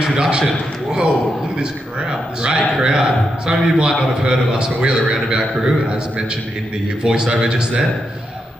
introduction. Whoa, look at this crowd. This Great crowd. Some of you might not have heard of us, but we're the Roundabout Crew, as mentioned in the voiceover just then.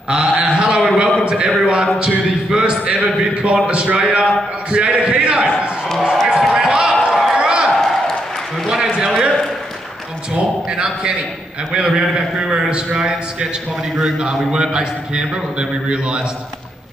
Uh, and hello and welcome to everyone to the first ever VidCon Australia Creator Keynote. It's the Roundabout. All right. So my name's Elliot. I'm Tom. And I'm Kenny. And we're the Roundabout Crew. We're an Australian sketch comedy group. Uh, we weren't based in Canberra, but then we realised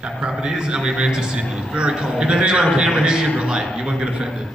how crap it is, and we moved to Sydney. Very cold. If there's anyone here, you can relate. You won't get offended.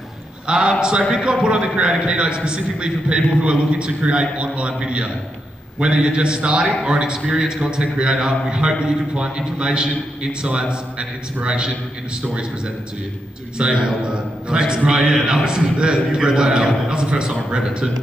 Um, so VidCon put on the Creator Keynote specifically for people who are looking to create online video. Whether you're just starting or an experienced content creator, we hope that you can find information, insights, and inspiration in the stories presented to you. Dude, so, you that. That thanks, bro. Yeah, that was. Yeah, you read that down. That was the first time I've read it too.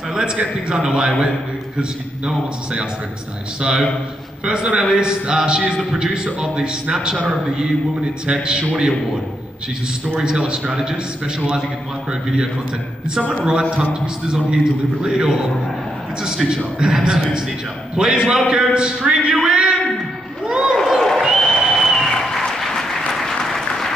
So let's get things underway because no one wants to see us through the stage. So, first on our list, uh, she is the producer of the Snapchatter of the Year Woman in Tech Shorty Award. She's a storyteller strategist specialising in micro video content. Did someone write tongue twisters on here deliberately or? It's a stitch up. Absolute stitch up. Please welcome String You In!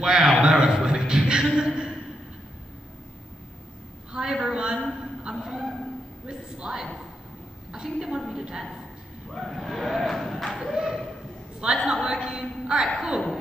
Wow, they're athletic. Hi everyone, I'm from. Where's the slides? I think they want me to dance. Slides not working. Alright, cool.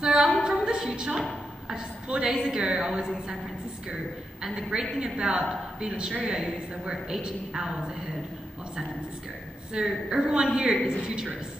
So I'm from the future. I just four days ago I was in San Francisco, and the great thing about being in Australia is that we're 18 hours ahead of San Francisco. So everyone here is a futurist.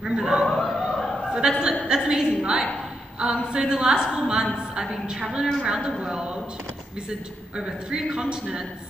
Remember that. So that's that's amazing, right? Um, so the last four months, I've been traveling around the world, visited over three continents,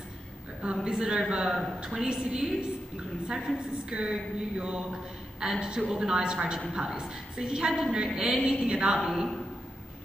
um, visit over 20 cities, including San Francisco, New York, and to organize fried chicken parties. So if you had to know anything about me,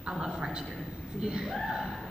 I love fried chicken. Yeah.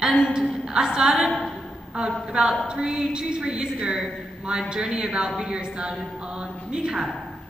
And I started uh, about three, two, three years ago. My journey about video started on Meerkat.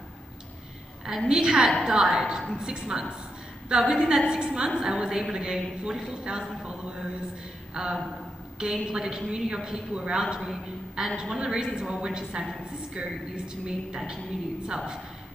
And Meerkat died in six months. But within that six months, I was able to gain 44,000 followers, um, gained like a community of people around me. And one of the reasons why I went to San Francisco is to meet that community itself.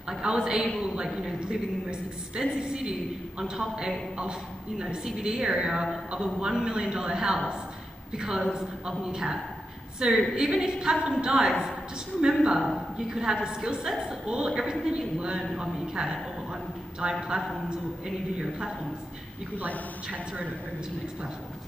Like I was able, like you know, live in the most expensive city on top of you know CBD area of a one million dollar house because of Meerkat. So even if platform dies, just remember you could have the skill sets or everything that you learn on Meerkat or on dying platforms or any video platforms, you could like transfer it over to the next platform.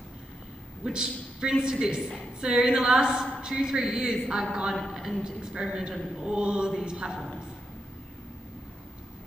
Which brings to this. So in the last two, three years, I've gone and experimented on all these platforms.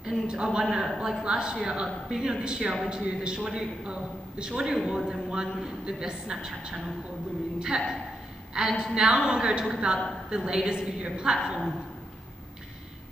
And I won, uh, like last year, uh, beginning of this year, I went to the Shorty, uh, the Shorty Awards and won the best Snapchat channel called Women in Tech. And now I'm going to talk about the latest video platform.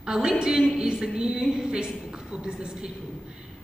Uh, LinkedIn is the new Facebook for business people.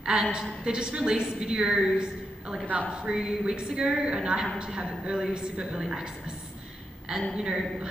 And they just released videos like about three weeks ago, and I happened to have early, super early access. And you know,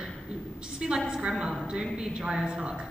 just be like this grandma, don't be dry as fuck.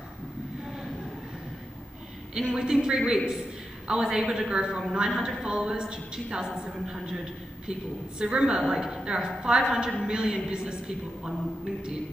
And within three weeks, I was able to grow from 900 followers to 2,700 people. So remember, like there are 500 million business people on LinkedIn,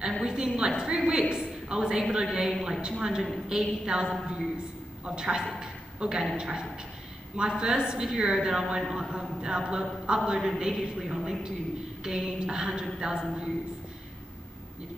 and within like three weeks, I was able to gain like 280,000 views of traffic, organic traffic. My first video that I went on, um, that I upload, uploaded natively on LinkedIn gained 100,000 views.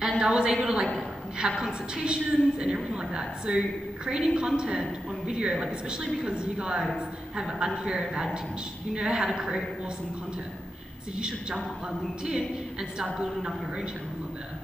And I was able to like have consultations and everything like that. So creating content on video, like especially because you guys have an unfair advantage, you know how to create awesome content. So you should jump on LinkedIn and start building up your own channels on there.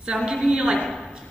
So I'm giving you like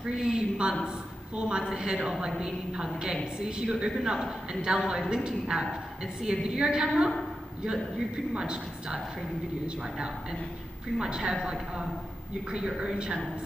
three months, four months ahead of like being part of the game. So if you open up and download LinkedIn app and see a video camera, you you pretty much could start creating videos right now and pretty much have like um, you create your own channels.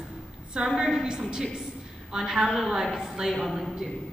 So I'm going to give you some tips on how to like slay on LinkedIn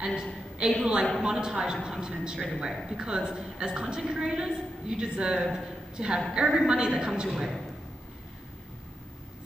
and able to like monetize your content straight away because as content creators, you deserve to have every money that comes your way.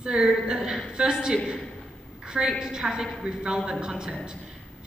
So the first tip, create traffic with relevant content.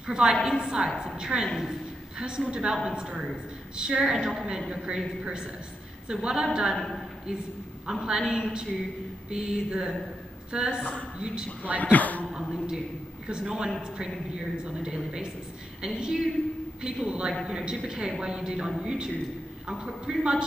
Provide insights and trends, personal development stories. Share and document your creative process. So what I've done is I'm planning to be the first YouTube live channel on LinkedIn because no one's creating videos on a daily basis. And if you people like you know duplicate what you did on YouTube, I'm pr- pretty much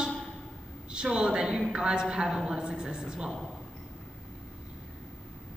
sure that you guys will have a lot of success as well.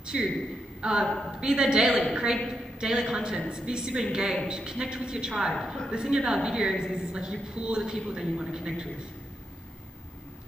Two, uh, be there daily, create daily content, be super engaged, connect with your tribe. The thing about videos is, is like you pull the people that you want to connect with.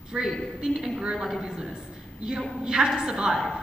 Three, think and grow like a business. You, you have to survive.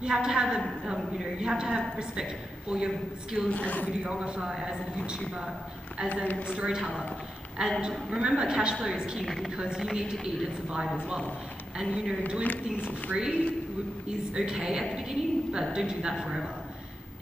You have to have a, um, you know, you have to have respect for your skills as a videographer, as a YouTuber, as a storyteller. And remember, cash flow is king because you need to eat and survive as well. And you know, doing things for free is okay at the beginning, but don't do that forever.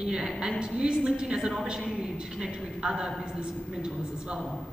And, you know, and use LinkedIn as an opportunity to connect with other business mentors as well.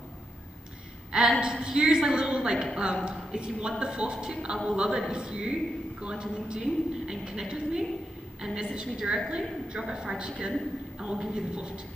And here's a little like, um, if you want the fourth tip, I will love it if you go onto LinkedIn and connect with me and message me directly, drop a fried chicken, and I'll give you the fourth tip.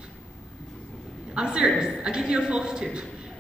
I'm serious. I'll give you a fourth tip.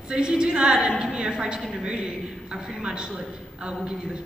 So if you do that and give me a fried chicken emoji, I pretty much like, uh, will give you the,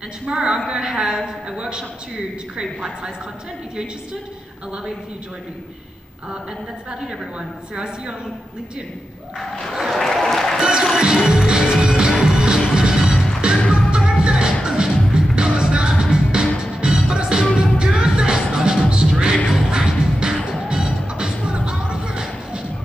And tomorrow I'm going to have a workshop too to create bite-sized content. If you're interested, I'd love it if you join me. Uh, and that's about it, everyone. So I'll see you on LinkedIn. Streak.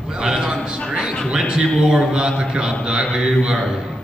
Well done, Streak. Plenty more of that to come, don't you worry.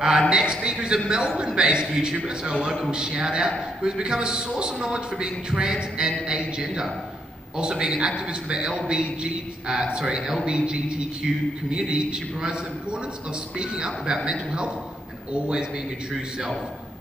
Our next speaker is a Melbourne-based YouTuber, so a local shout-out, who has become a source of knowledge for being trans and agender. Also being an activist for the LBG, uh, sorry, LBGTQ community, she promotes the importance of speaking up about mental health and always being your true self.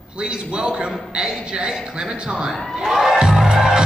Please welcome AJ Clementine.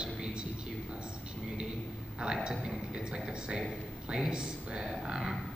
LGBTQ plus community. I like to think it's like a safe place where um,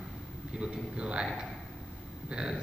people can feel like there's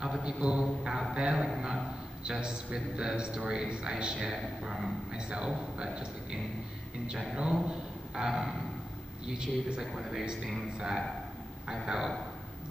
other people out there, like not just with the stories I share from myself, but just like in in general. Um, YouTube is like one of those things that I felt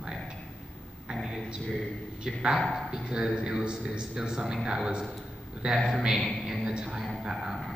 like I needed to give back because it was it was, it was something that was there for me in the time that um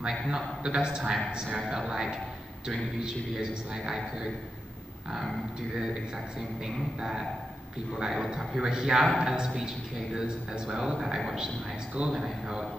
like not the best time. So I felt like doing YouTube videos was like I could um, do the exact same thing that people that I look up who are here as speech educators as well that I watched in high school and I felt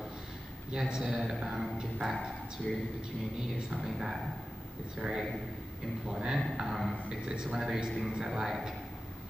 yeah to um, give back to the community is something that is very important. Um, it's, it's one of those things that like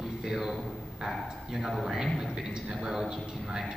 you feel that you're not alone, like the internet world, you can like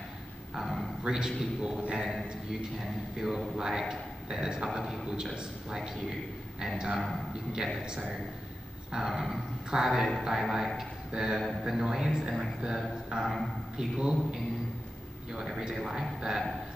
um, reach people and you can feel like there's other people just like you and um, you can get so um, clouded by like the, the noise and like the um, people in your everyday life that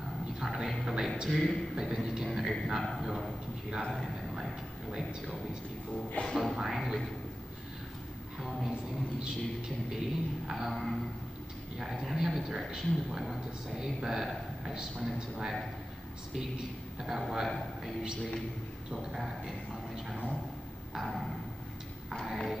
um, you can't really relate to, but then you can open up your computer and then like relate to all these people online with how amazing YouTube can be. Yeah, I don't really have a direction with what I want to say, but I just wanted to like speak about what I usually talk about in, on my channel. Um, I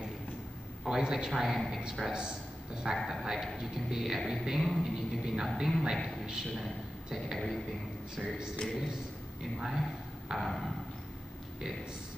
always like try and express the fact that like you can be everything and you can be nothing. Like you shouldn't take everything so serious in life. Um, it's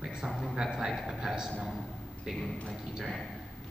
like something that's like a personal thing. Like you don't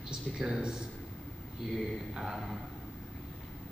just because you um,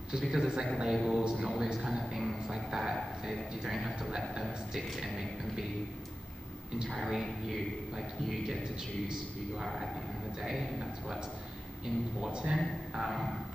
just because it's like labels and all those kind of things like that, that you don't have to let them stick and make them be entirely you. Like you get to choose who you are at the end of the day, and that's what's important. Um,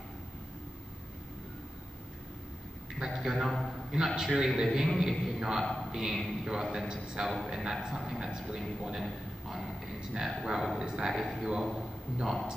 like you're not you're not truly living if you're not being your authentic self, and that's something that's really important on the internet world. Is that if you're not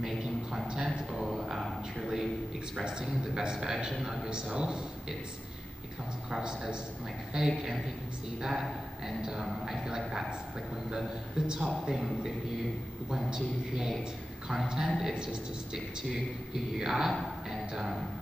making content or um, truly expressing the best version of yourself, it's it comes across as like fake, and people see that. And um, I feel like that's like one of the, the top things if you want to create content, it's just to stick to who you are and um,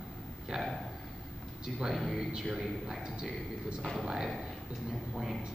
yeah, do what you truly like to do because otherwise there's no point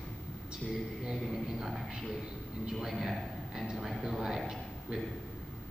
to creating if you're not actually enjoying it. And so I feel like with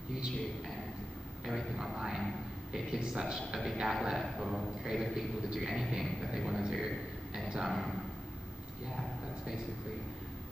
YouTube and everything online, it gives such a big outlet for creative people to do anything that they want to do. And um, yeah, that's basically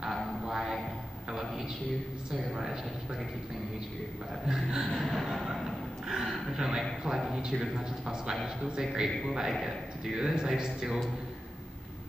um, why I love YouTube so much. I feel like I keep saying YouTube, but I'm trying to like plug YouTube as much as possible. I just feel so grateful that I get to do this. I still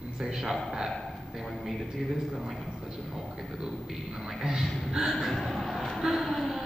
am so shocked that they wanted me to do this. I'm like, I'm such an awkward little bean. I'm like,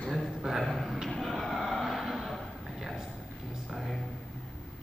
But I guess, I guess I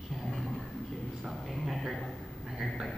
can you something. I heard, I heard like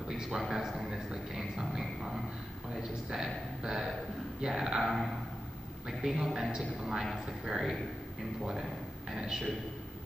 at least one person in this like gained something from what I just said. But yeah, um, like being authentic online is like very important, and it should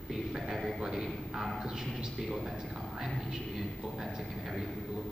be for everybody. Because you shouldn't just be authentic online. You should be authentic in every single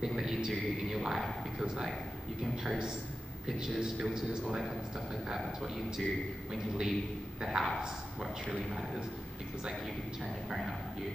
thing that you do in your life. Because like you can post pictures, filters, all that kind of stuff like that. That's what you do when you leave the house. What truly matters. Because like you can turn your phone off, you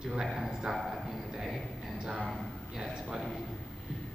do all that kind of stuff at the end of the day. And um, yeah, it's what you,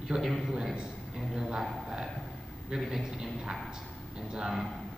your influence in your life that really makes an impact. And, um,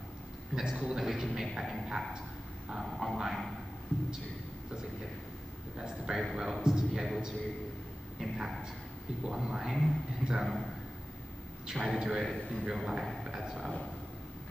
it's cool that we can make that impact um, online too. Because it get the best of both worlds to be able to impact people online and um, try to do it in real life as well,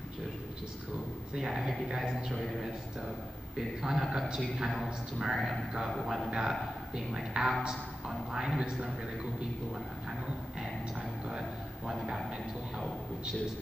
which is, which is cool. So yeah, I hope you guys enjoy the rest of VidCon. I've got two panels tomorrow. I've got one about being like out online with some really cool people on that panel, and I've got one about mental health, which is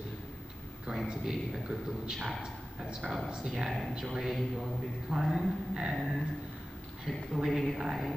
going to be a good little chat as well. So yeah, enjoy your VidCon, and hopefully I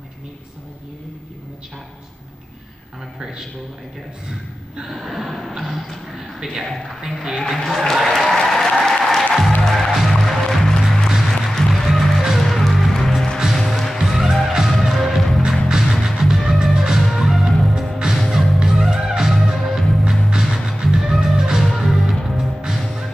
like meet some of you if you want to chat. I'm approachable, I guess. um, but yeah, thank you. Thank you so much.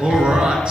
All right.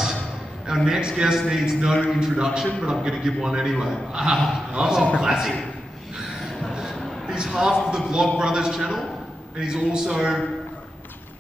Our next guest needs no introduction, but I'm going to give one anyway. Ah, Oh, classic. He's half of the Vlog Brothers channel, and he's also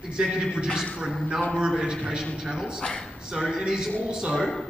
executive producer for a number of educational channels. So, and he's also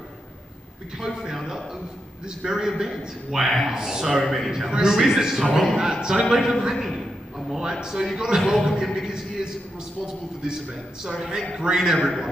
the co-founder of this very event. Wow, so many talents. Who is it, Tom? Don't leave them hanging. I might. So you've got to welcome him because he is responsible for this event. So Hank Green, everybody.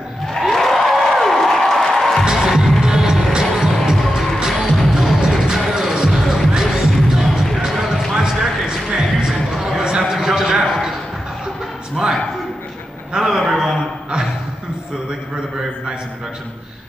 Hello, everyone. so thank you for the very nice introduction.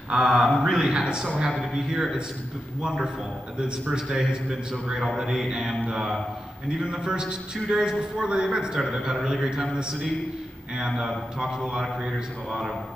Uh, I'm really ha- so happy to be here. It's wonderful. This first day has been so great already, and uh, and even the first two days before the event started, I've had a really great time in the city, and uh, talked to a lot of creators, had a lot of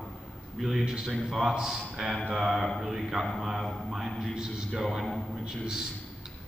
really interesting thoughts, and uh, really got my mind juices going, which is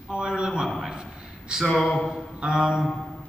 all I really want in life. So, um,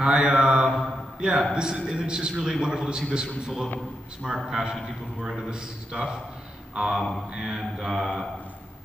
I, uh, yeah, this is, and it's just really wonderful to see this room full of smart, passionate people who are into this stuff. Um, and, uh,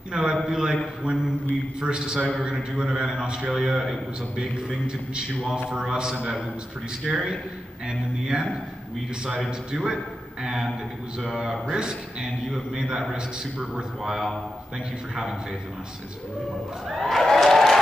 you know, I feel like when we first decided we were going to do an event in Australia, it was a big thing to chew off for us, and that it was pretty scary. And in the end, we decided to do it, and it was a risk, and you have made that risk super worthwhile. Thank you for having faith in us. It's really wonderful.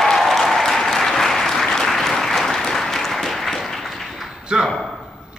So,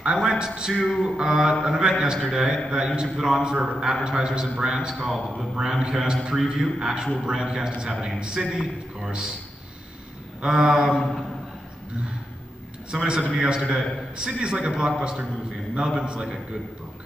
I went to uh, an event yesterday that YouTube put on for advertisers and brands called the Brandcast Preview. Actual Brandcast is happening in Sydney, of course. Um, somebody said to me yesterday, Sydney's like a blockbuster movie and Melbourne's like a good book.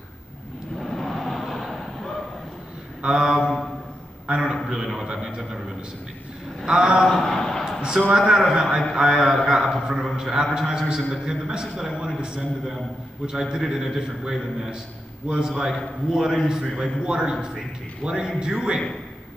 Um, I don't really know what that means. I've never been to Sydney. Um, so at that event, I, I uh, got up in front of a bunch of advertisers, and the, and the message that I wanted to send to them, which I did it in a different way than this, was like, what are you thinking? Like, what are you thinking? What are you doing?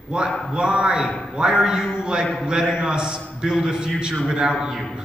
What? Why? Why are you like letting us build a future without you?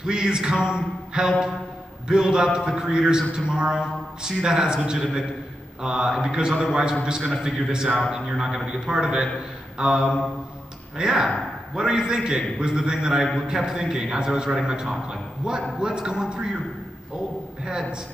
Please come help build up the creators of tomorrow. See that as legitimate, uh, because otherwise we're just going to figure this out and you're not going to be a part of it. Um, yeah, what are you thinking? Was the thing that I kept thinking as I was writing my talk. Like, what? What's going through your old heads?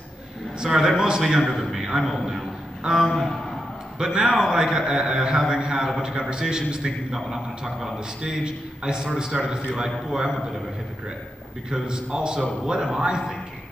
Sorry, they're mostly younger than me. I'm old now. Um, but now, like, uh, uh, having had a bunch of conversations, thinking about what I'm going to talk about on the stage, I sort of started to feel like, boy, I'm a bit of a hypocrite. Because also, what am I thinking?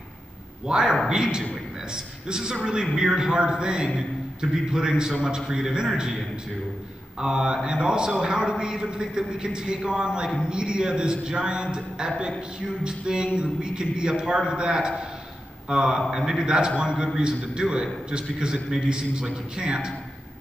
Why are we doing this? This is a really weird, hard thing to be putting so much creative energy into. Uh, and also, how do we even think that we can take on like media, this giant, epic, huge thing, we can be a part of that? Uh, and maybe that's one good reason to do it, just because it maybe seems like you can't.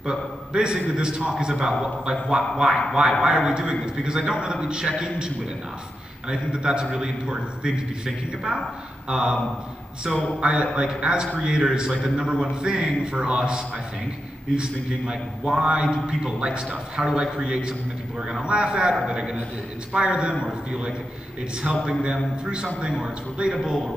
But basically, this talk is about what, like why, why, why, why are we doing this? Because I don't know that we check into it enough, and I think that that's a really important thing to be thinking about. Um, so, I like as creators, like the number one thing for us, I think, is thinking like, why do people like stuff? How do I create something that people are going to laugh at, or that are going to inspire them, or feel like it's helping them through something, or it's relatable, or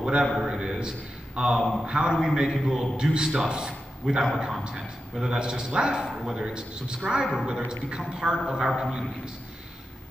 whatever it is? Um, how do we make people do stuff with our content? Whether that's just laugh, or whether it's subscribe, or whether it's become part of our communities.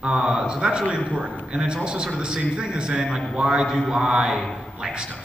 Uh, so that's really important. And it's also sort of the same thing as saying, like, why do I like stuff?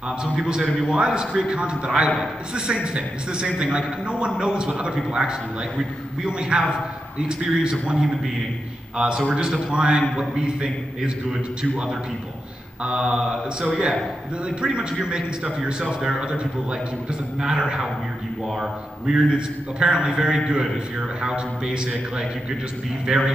Um, so when people say to me, well, I just create content that I like, it's the same thing. It's the same thing. Like, no one knows what other people actually like. We, we only have the experience of one human being, uh, so we're just applying what we think is good to other people. Uh, so yeah, the, like pretty much if you're making stuff for yourself, there are other people like you. It doesn't matter how weird you are. Weird is apparently very good if you're how to basic, like you could just be very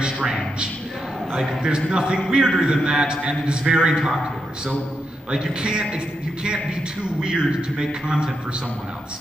strange. Like there's nothing weirder than that, and it is very popular. So like you can't you can't be too weird to make content for someone else.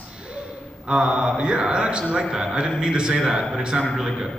Uh, yeah, I actually like that. I didn't mean to say that, but it sounded really good.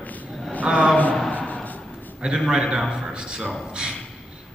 Um, I didn't write it down first, so.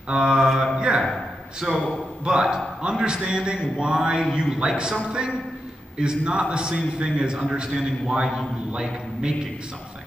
Uh, yeah, so, but understanding why you like something is not the same thing as understanding why you like making something.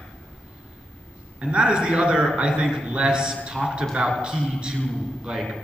And that is the other, I think, less talked about key to like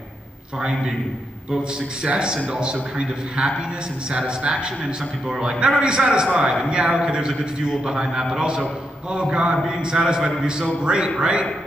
finding both success and also kind of happiness and satisfaction. And some people are like, never be satisfied. And yeah, okay, there's a good fuel behind that, but also, oh God, being satisfied would be so great, right?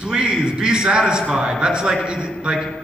Please be satisfied. That's like, like,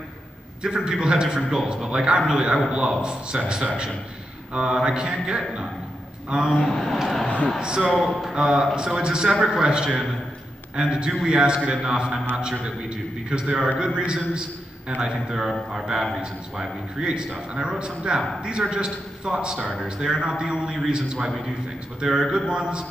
different people have different goals, but like, I'm really, I would love satisfaction. Uh, I can't get none. Um, so, uh, so it's a separate question, and do we ask it enough? I'm not sure that we do, because there are good reasons, and I think there are, are bad reasons why we create stuff. And I wrote some down. These are just thought starters. They are not the only reasons why we do things, but there are good ones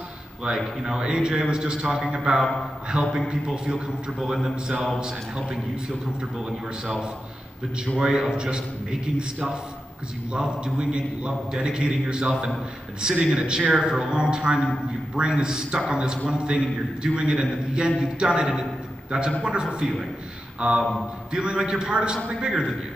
like, you know, AJ was just talking about helping people feel comfortable in themselves and helping you feel comfortable in yourself. The joy of just making stuff because you love doing it, you love dedicating yourself and, and, sitting in a chair for a long time and your brain is stuck on this one thing and you're doing it and at the end you've done it and it, that's a wonderful feeling. Um, feeling like you're part of something bigger than you.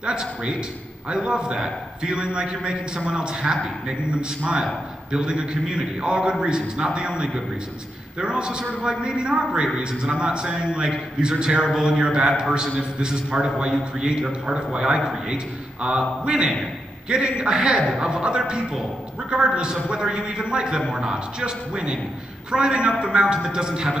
That's great. I love that. Feeling like you're making someone else happy, making them smile, building a community. All good reasons, not the only good reasons. There are also sort of like maybe not great reasons, and I'm not saying like these are terrible and you're a bad person if this is part of why you create or part of why I create. Uh, winning, getting ahead of other people, regardless of whether you even like them or not, just winning. Climbing up the mountain that doesn't have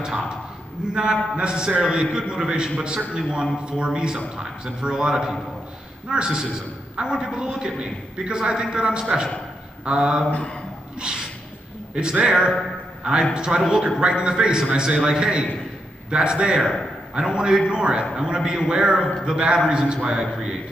a top. Not necessarily a good motivation, but certainly one for me sometimes and for a lot of people. Narcissism. I want people to look at me because I think that I'm special. Um, it's there. And I try to look it right in the face and I say, like, hey, that's there. I don't want to ignore it. I want to be aware of the bad reasons why I create.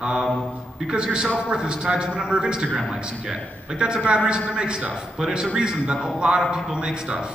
Um, because your self worth is tied to the number of Instagram likes you get. Like, that's a bad reason to make stuff, but it's a reason that a lot of people make stuff.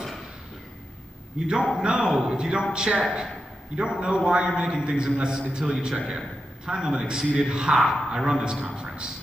You don't know if you don't check. You don't know why you're making things unless until you check in. Time limit exceeded. Ha! I run this conference.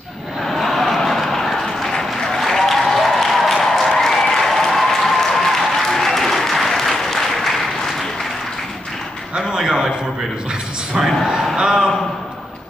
I've only got like four pages left, it's fine. Um,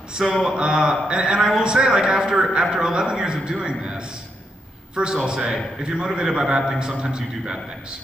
So, uh, and, and I will say, like, after, after 11 years of doing this, first I'll say, if you're motivated by bad things, sometimes you do bad things.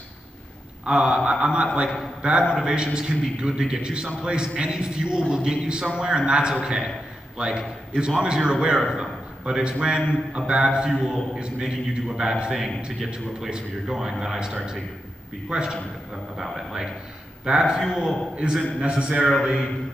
Uh, I, am not like, bad motivations can be good to get you someplace. Any fuel will get you somewhere, and that's okay. Like, as long as you're aware of them. But it's when a bad fuel is making you do a bad thing to get to a place where you're going that I start to be questioned about it. Like, bad fuel isn't necessarily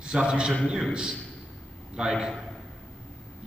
stuff you shouldn't use. Like,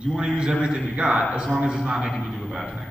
you want to use everything you got as long as it's not making you do a bad thing.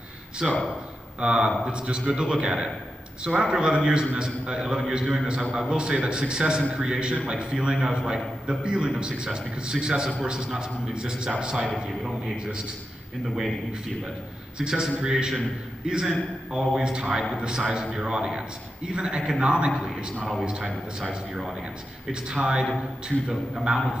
So, uh, it's just good to look at it. So after 11 years in this, uh, 11 years doing this, I, I, will say that success in creation, like feeling of like the feeling of success, because success, of course, is not something that exists outside of you. It only exists in the way that you feel it. Success in creation isn't always tied with the size of your audience. Even economically, it's not always tied with the size of your audience. It's tied to the amount of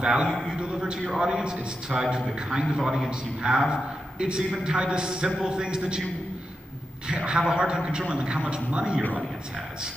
value you deliver to your audience. It's tied to the kind of audience you have. It's even tied to simple things that you have a hard time controlling like how much money your audience has.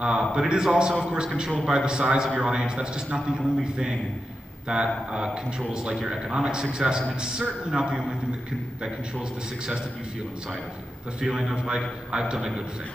Uh, but it is also, of course, controlled by the size of your audience. That's just not the only thing that uh, controls like your economic success, and it's certainly not the only thing that, con- that controls the success that you feel inside of you. The feeling of like, I've done a good thing.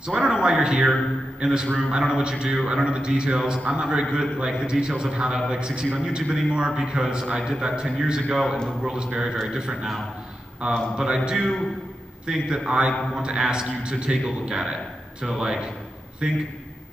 So I don't know why you're here in this room. I don't know what you do. I don't know the details. I'm not very good like the details of how to like succeed on YouTube anymore because I did that 10 years ago, and the world is very, very different now. Um, but I do think that I want to ask you to take a look at it, to like think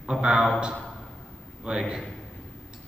about like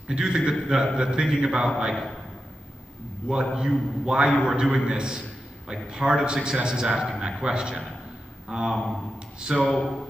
I do think that the, the thinking about like what you why you are doing this, like part of success is asking that question. Um, so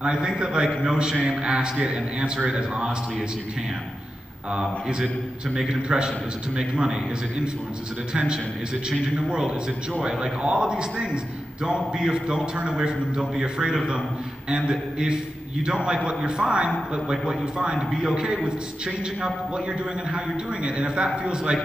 and I think that like no shame, ask it and answer it as honestly as you can. Um, is it to make an impression? Is it to make money? Is it influence? Is it attention? Is it changing the world? Is it joy? Like all of these things, don't be don't turn away from them. Don't be afraid of them. And if you don't like what you find, like what you find, be okay with changing up what you're doing and how you're doing it. And if that feels like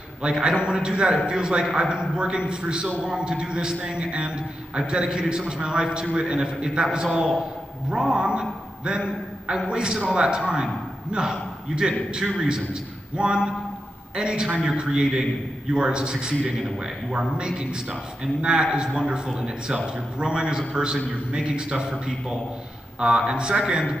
like I don't want to do that, it feels like I've been working for so long to do this thing and I've dedicated so much of my life to it. And if, if that was all wrong, then I wasted all that time. No, you didn't. Two reasons. One, anytime you're creating, you are succeeding in a way. You are making stuff, and that is wonderful in itself. You're growing as a person, you're making stuff for people. Uh, and second,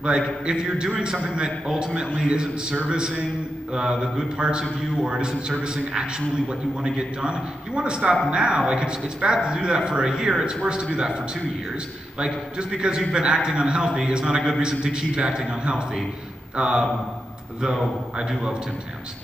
like if you're doing something that ultimately isn't servicing uh, the good parts of you or it isn't servicing actually what you want to get done you want to stop now like it's, it's bad to do that for a year it's worse to do that for two years like just because you've been acting unhealthy is not a good reason to keep acting unhealthy um, though I do love Tim Tams.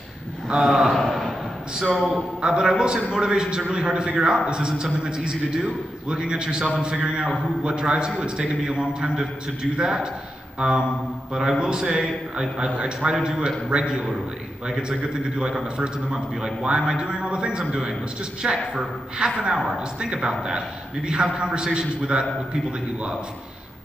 Uh, so, uh, but I will say the motivations are really hard to figure out. This isn't something that's easy to do. Looking at yourself and figuring out who, what drives you, it's taken me a long time to, to do that. Um, but I will say I, I, I, try to do it regularly. Like it's a good thing to do like on the first of the month. Be like, why am I doing all the things I'm doing? Let's just check for half an hour. Just think about that. Maybe have conversations with that with people that you love.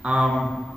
Um,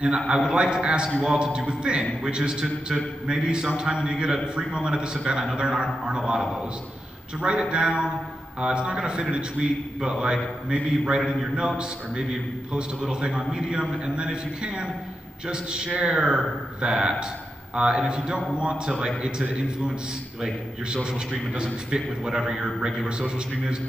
and I would like to ask you all to do a thing, which is to, to maybe sometime when you get a free moment at this event, I know there aren't, aren't a lot of those, to write it down. Uh, it's not going to fit in a tweet, but like maybe write it in your notes or maybe post a little thing on Medium, and then if you can, just share that. Uh, and if you don't want to like it to influence like your social stream, it doesn't fit with whatever your regular social stream is,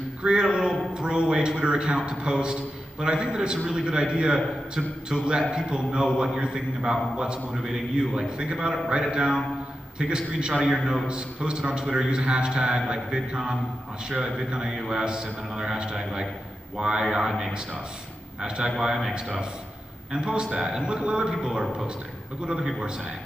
create a little throwaway Twitter account to post but I think that it's a really good idea to, to let people know what you're thinking about and what's motivating you. Like, think about it, write it down, take a screenshot of your notes, post it on Twitter, use a hashtag like VidCon Australia, VidCon US, and then another hashtag like why I make stuff. Hashtag why I make stuff. And post that. And look at what other people are posting. Look at what other people are saying.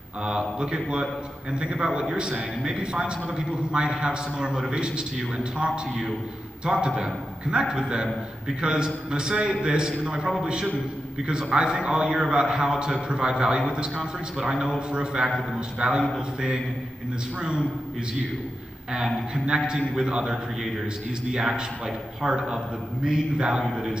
Uh, look at what, and think about what you're saying. And maybe find some other people who might have similar motivations to you and talk to you talk to them, connect with them, because I'm going to say this, even though I probably shouldn't, because I think all year about how to provide value with this conference, but I know for a fact that the most valuable thing in this room is you. And connecting with other creators is the actual, like, part of the main value that is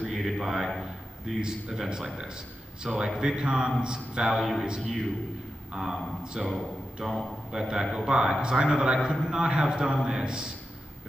created by these events like this. So, like, VidCon's value is you. Um, so don't let that go by. Because I know that I could not have done this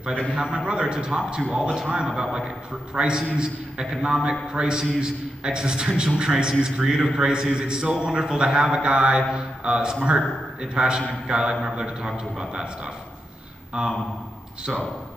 if I didn't have my brother to talk to all the time about like crises, economic crises, existential crises, creative crises. It's so wonderful to have a guy, a smart and passionate guy like my brother to talk to about that stuff. Um, so,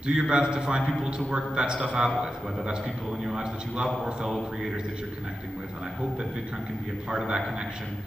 do your best to find people to work that stuff out with, whether that's people in your lives that you love or fellow creators that you're connecting with. And I hope that VidCon can be a part of that connection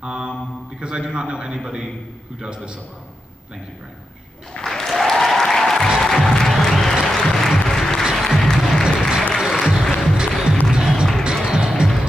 um, because I do not know anybody who does this alone. Thank you very much.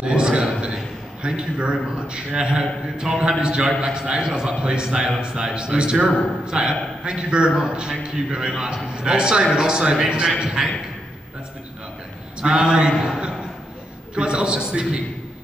This kind of thing. Thank you very much. Yeah, Tom had his joke backstage. I was like, please it on stage. So It was terrible. Say it. Thank you very much. Thank you very much. I'll save it, I'll save it. His name's Hank. That's the okay. been Um, guys, I was just thinking,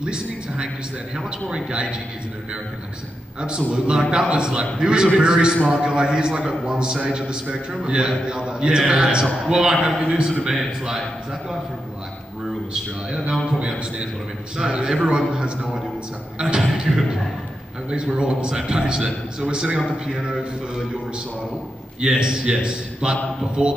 listening to Hank just then, how much more engaging is an American accent? Absolutely. Like that was like He was a very smart guy. He's like at one stage of the spectrum and we're at the other. Yeah, It's a bad yeah. Well, like I mean, this to the it's like, is that guy from like rural Australia? No one probably understands what I mean. No, everyone has no idea what's happening. Okay, good. At least we're all on the same page then. So we're setting up the piano for your recital. Yes, yes. But before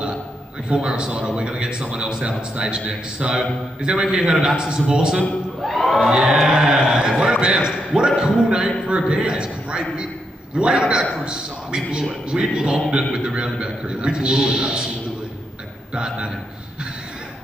that, before my recital, we're going to get someone else out on stage next. So, has anyone here heard of Axis of Awesome? Yeah. What a band. What a cool name for a band. That's great. We, the What? roundabout crew sucks. We blew it. We bombed it with the Roundabout Crew. We blew it, absolutely. a bad name.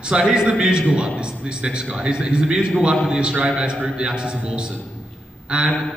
So he's the musical one, this, this next guy. He's the, he's the musical one from the Australian-based group, the Axis of Awesome. And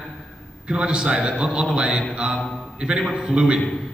can I just say that on, on the way in, um, if anyone flew in,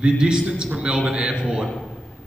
the distance from Melbourne Airport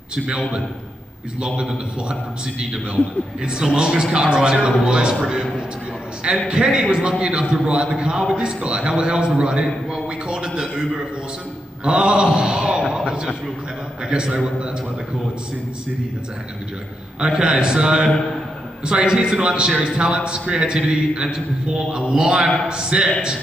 to Melbourne is longer than the flight from Sydney to Melbourne. It's the longest car ride in the place for world. an airport, to be honest. And Kenny was lucky enough to ride the car with this guy. How, how was the ride in? Well, we called it the Uber of Awesome. Oh! Oh, that was just real clever. I guess they, that's why they call it Sin City. That's a hangover joke. Okay, so so he's here tonight to share his talents, creativity, and to perform a live set.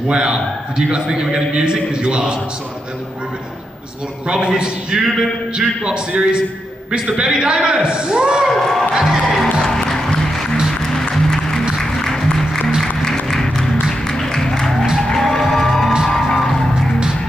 Wow! Did you guys think you were getting music? Because you are. excited. They look riveting. There's a lot of From his Human Jukebox series, Mr. Benny Davis.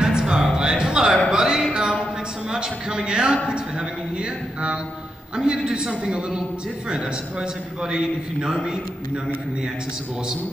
That's far away. Hello, everybody. Um, thanks so much for coming out. Thanks for having me here. Um, I'm here to do something a little different. I suppose everybody, if you know me, you know me from the Axis of Awesome.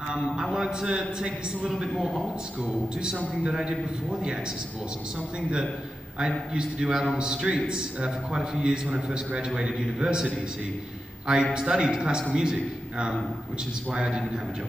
Um, I wanted to take this a little bit more old school, do something that I did before the Axis of Awesome, something that I used to do out on the streets uh, for quite a few years when I first graduated university. See, I studied classical music, um, which is why I didn't have a job.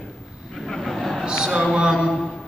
So, um,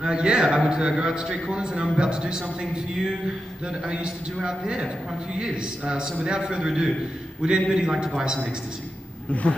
uh, yeah, I would uh, go out to street corners, and I'm about to do something for you that I used to do out there for quite a few years. Uh, so, without further ado, would anybody like to buy some ecstasy? Usually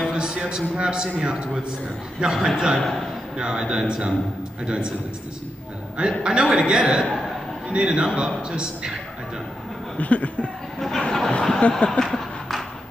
offers yep, some claps, see me afterwards. No, no, I don't. No, I don't. Um, I don't sell ecstasy. I, I know where to get it. You need a number, just I don't.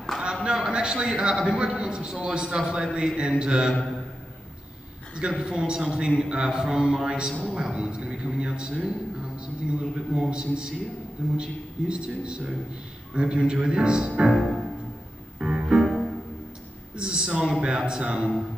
Uh, no, I'm actually, uh, I've been working on some solo stuff lately, and uh, I was going to perform something uh, from my solo album that's going to be coming out soon. Um, something a little bit more sincere than what you're used to, so I hope you enjoy this. This is a song about, um,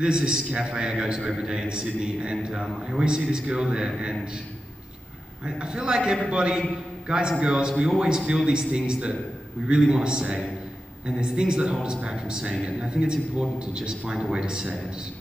there's this cafe I go to every day in Sydney, and um, I always see this girl there, and I, I feel like everybody, guys and girls, we always feel these things that we really want to say, and there's things that hold us back from saying it, and I think it's important to just find a way to say it.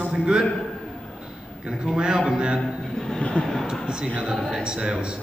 something good? Gonna call my album that. See how that affects sales.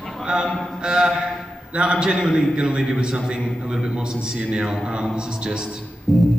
Um, uh, now, I'm genuinely going to leave you with something a little bit more sincere now. Um, this is just,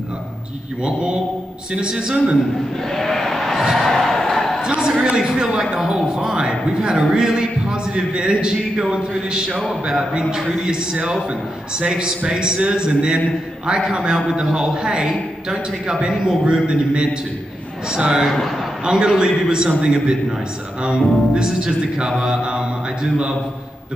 uh, you want more cynicism? And it doesn't really feel like the whole vibe. We've had a really positive energy going through this show about being true to yourself and safe spaces, and then I come out with the whole, hey, don't take up any more room than you're meant to. So I'm going to leave you with something a bit nicer. Um, this is just a cover. Um, I do love the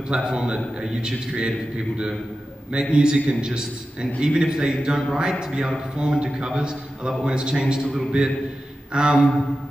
platform that uh, YouTube's created for people to make music and just, and even if they don't write, to be able to perform and do covers. I love it when it's changed a little bit. Um,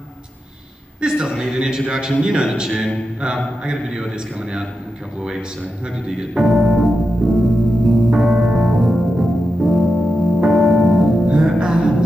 this doesn't need an introduction. You know the tune. Uh, I got a video of this coming out in a couple of weeks, so hope you dig it.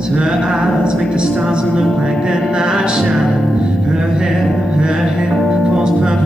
Her eyes make the stars look like they're not shining. Her hair, her hair falls perfect.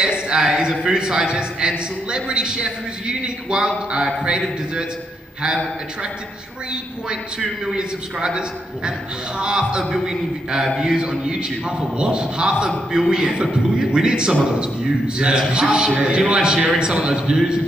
Guest uh, is a food scientist and celebrity chef whose unique, wild, uh, creative desserts have attracted 3.2 million subscribers and half a billion uh, views on YouTube. Half a what? Half a billion. Half a billion? We need some of those views. Yeah. Half share. Do you mind sharing some of those views?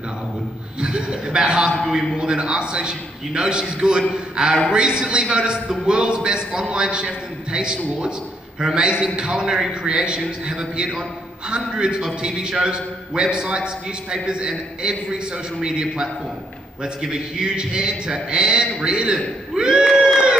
No, I wouldn't. about half a billion more than us, so she, you know she's good. Uh, recently voted the world's best online chef in the Taste Awards. Her amazing culinary creations have appeared on hundreds of TV shows, websites, newspapers, and every social media platform. Let's give a huge hand to Ann Reardon. Thank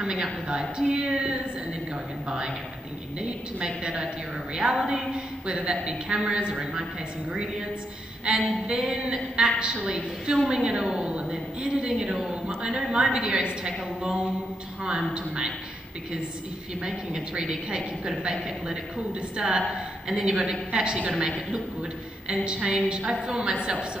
coming up with ideas, and then going and buying everything you need to make that idea a reality, whether that be cameras or, in my case, ingredients, and then actually filming it all and then editing it all. I know my videos take a long time to make because if you're making a 3D cake, you've got to bake it and let it cool to start, and then you've got to actually got to make it look good and change. I film myself, so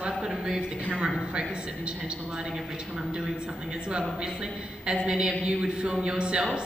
I've got to move the camera and focus it and change the lighting every time I'm doing something as well, obviously, as many of you would film yourselves.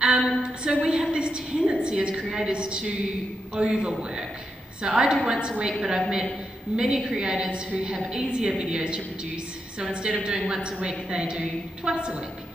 Um, so we have this tendency as creators to overwork. So I do once a week, but I've met many creators who have easier videos to produce. So instead of doing once a week, they do twice a week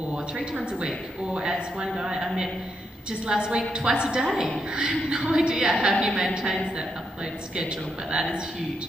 or three times a week, or as one guy I met just last week, twice a day. I have no idea how he maintains that upload schedule, but that is huge.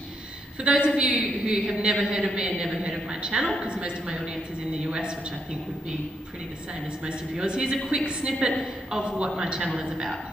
For those of you who have never heard of me and never heard of my channel, because most of my audience is in the US, which I think would be pretty the same as most of yours, here's a quick snippet of what my channel is about.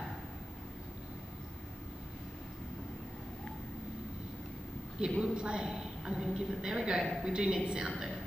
It will play. I'm going to give it, there we go. We do need sound though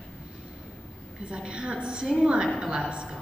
because I can't sing like the last guy.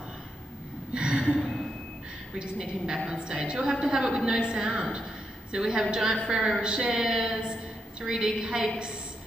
we just need him back on stage. You'll have to have it with no sound. So we have giant Ferrero Rochers, 3D cakes,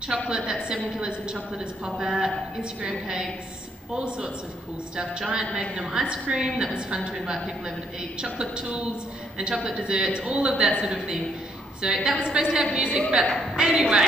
chocolate, that's seven kilos of chocolate as pop out, Instagram cakes, all sorts of cool stuff. Giant Magnum ice cream, that was fun to invite people over to eat, chocolate tools and chocolate desserts, all of that sort of thing. So that was supposed to have music, but anyway.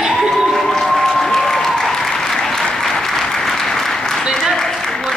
So that's what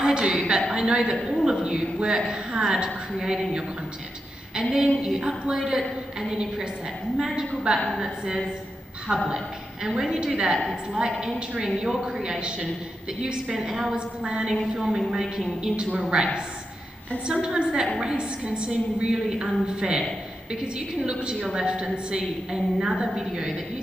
I do, but I know that all of you work hard creating your content. And then you upload it, and then you press that magical button that says public. And when you do that, it's like entering your creation that you've spent hours planning, filming, making into a race. And sometimes that race can seem really unfair because you can look to your left and see another video that you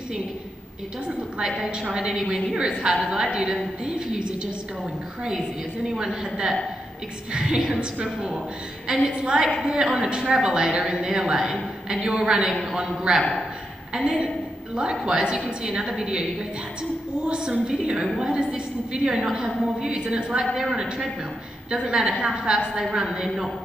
think it doesn't look like they tried anywhere near as hard as I did, and their views are just going crazy. Has anyone had that experience before? And it's like they're on a travelator in their lane, and you're running on gravel. And then, likewise, you can see another video, you go, that's an awesome video. Why does this video not have more views? And it's like they're on a treadmill. It doesn't matter how fast they run, they're not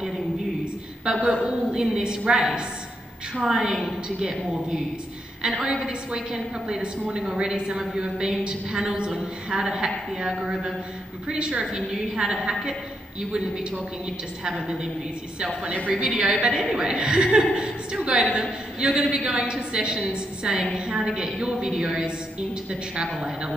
getting views. But we're all in this race trying to get more views. And over this weekend, probably this morning already, some of you have been to panels on how to hack the algorithm. I'm pretty sure if you knew how to hack it, you wouldn't be talking, you'd just have a million views yourself on every video. But anyway, still go to them. You're going to be going to sessions saying how to get your videos into the travelator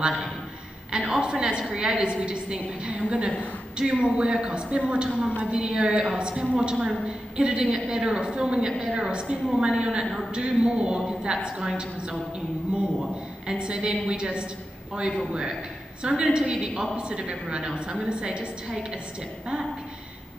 lane. And often as creators, we just think, okay, I'm going to do more work, I'll spend more time on my video, I'll spend more time editing it better or filming it better or spend more money on it and I'll do more because that's going to result in more. And so then we just overwork. So I'm going to tell you the opposite of everyone else. I'm going to say just take a step back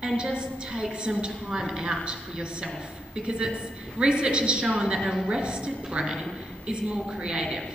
and just take some time out for yourself because it's research has shown that a rested brain is more creative.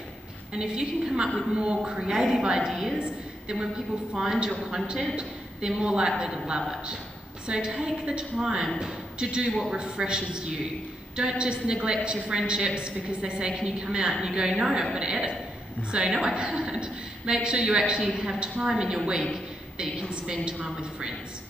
And if you can come up with more creative ideas, then when people find your content, they're more likely to love it. So take the time to do what refreshes you. Don't just neglect your friendships because they say, Can you come out? And you go, No, I've got to edit. Mm-hmm. So, no, I can't. Make sure you actually have time in your week that you can spend time with friends.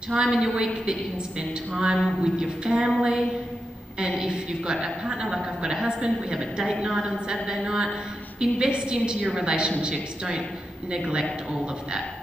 Time in your week that you can spend time with your family And if you've got a partner, like I've got a husband, we have a date night on Saturday night. Invest into your relationships. Don't neglect all of that.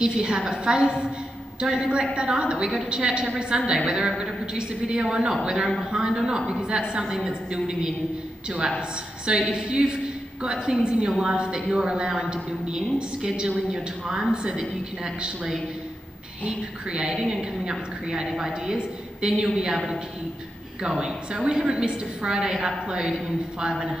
If you have a faith, don't neglect that either. We go to church every Sunday, whether I'm going to produce a video or not, whether I'm behind or not, because that's something that's building in to us. So if you've got things in your life that you're allowing to build in, scheduling your time so that you can actually keep creating and coming up with creative ideas, then you'll be able to keep going. So we haven't missed a Friday upload in five and a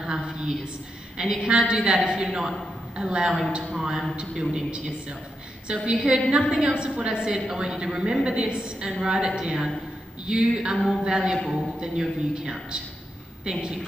half years. And you can't do that if you're not allowing time to build into yourself. So if you heard nothing else of what I said, I want you to remember this and write it down. You are more valuable than your view count. Thank you.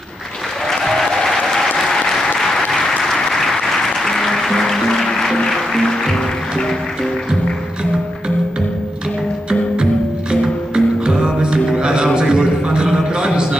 That was good. Can I just say,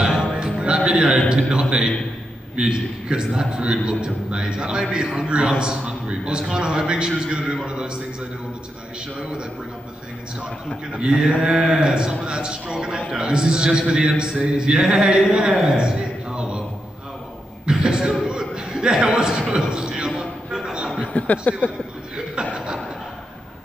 that video did not need music because that food looked amazing. That made me hungry. I I was was hungry. I was kind of hoping she was going to do one of those things they do on the Today Show where they bring up a thing and start cooking. and Yeah. Get some of that stroganoff. This is just for the MCs. Yeah, yeah. Oh well. Oh well. It's still good. Yeah, it was good. See you later.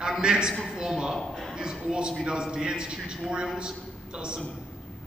Our next performer is awesome. He does dance tutorials, does some.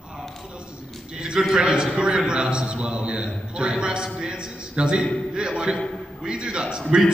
Uh, what else does he do? Dance He's a good friend. videos, He's a good friend of choreograph- as well. Yeah. Choreograph some dances. Does he? Yeah, like we do that. Sometimes. We do.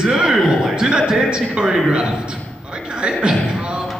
Do that dance you choreographed. Okay. Um,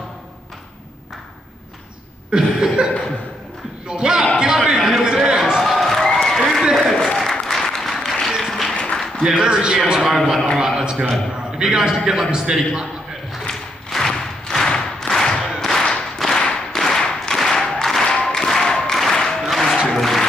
Wow, give it he'll dance. He'll dance. Yeah, Very let's short. All right, let's go. If you guys can get like a steady clap. That was terrible.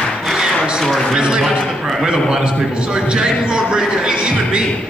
I'm sorry. We're the, it white- to the pros. we're the whitest people. So Jaden Rodriguez, Even me.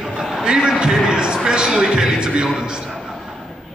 even Kenny, especially Kenny to be honest.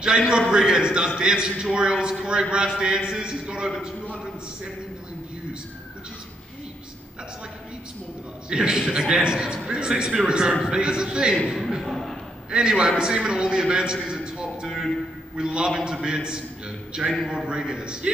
Jaden Rodriguez does dance tutorials, choreographs dances. He's got over 270 million views, which is heaps. That's like heaps more than us. Yeah, again, It's seems to be a recurring theme. There's a theme. Anyway, we see him at all the events and he's a top dude. We love him to bits. Jaden Rodriguez. You!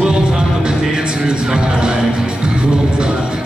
Well done on the dance moves, by the way. Done.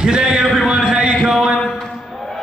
G'day everyone, how you going?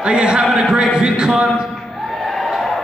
Are you having a great VidCon?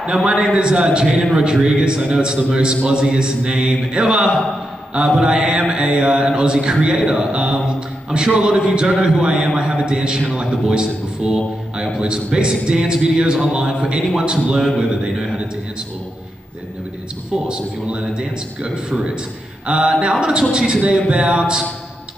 Now my name is uh, Jaden Rodriguez. I know it's the most Aussiest name ever, uh, but I am a, uh, an Aussie creator. Um, I'm sure a lot of you don't know who I am. I have a dance channel like the boy said before. I upload some basic dance videos online for anyone to learn whether they know how to dance or they've never danced before. So if you want to learn to dance, go for it. Uh, now I'm going to talk to you today about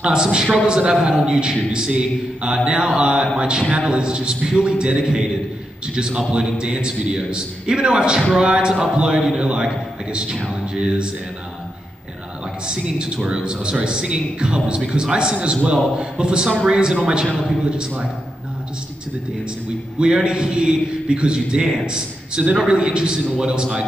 uh, some struggles that I've had on YouTube. You see, uh, now uh, my channel is just purely dedicated to just uploading dance videos. Even though I've tried to upload, you know, like I guess challenges and uh, and uh, like singing tutorials. Oh, sorry, singing covers because I sing as well. But for some reason on my channel, people are just like, nah, just stick to the dancing. We we only here because you dance. So they're not really interested in what else I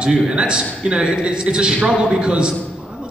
do, and that's you know, it, it's it's a struggle because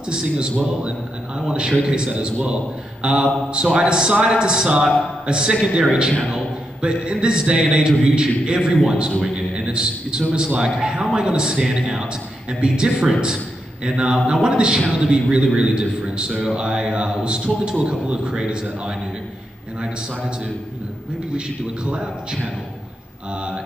to sing as well, and, and I want to showcase that as well. Um, so I decided to start a secondary channel, but in this day and age of YouTube, everyone's doing it, and it's it's almost like, how am I going to stand out and be different? And um, I wanted this channel to be really, really different. So I uh, was talking to a couple of creators that I knew, and I decided to, you know, maybe we should do a collab channel, uh,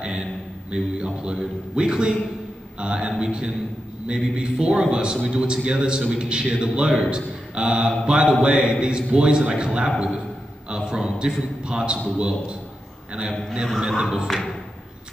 and maybe we upload weekly, uh, and we can maybe be four of us, so we do it together, so we can share the load. Uh, by the way, these boys that I collab with are from different parts of the world, and I have never met them before.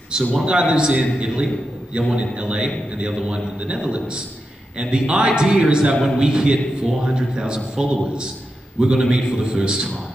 So one guy lives in Italy, the other one in LA, and the other one in the Netherlands. And the idea is that when we hit 400,000 followers, we're going to meet for the first time.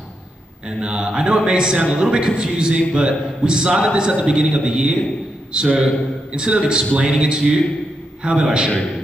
And uh, I know it may sound a little bit confusing, but we started this at the beginning of the year. So instead of explaining it to you, how about I show you?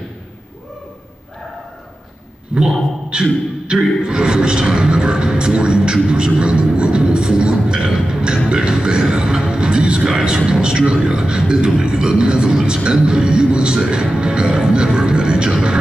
One, two, three. For the first time ever, four YouTubers around the world will form an epic band. These guys from Australia, Italy, the Netherlands, and the USA have never met each other.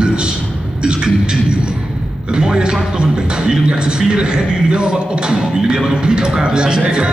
This is Continuum. Het mooie is, laat het nog een beetje. Jullie met z'n vieren hebben jullie wel wat opgenomen. Jullie hebben nog niet elkaar gezien. zeker.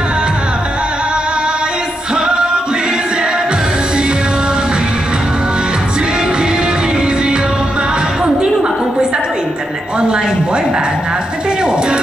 Online boy band na Continuum.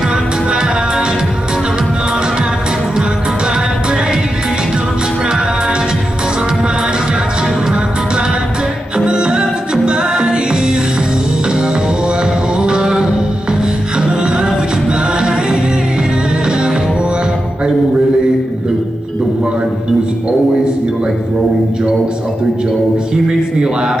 He makes me laugh.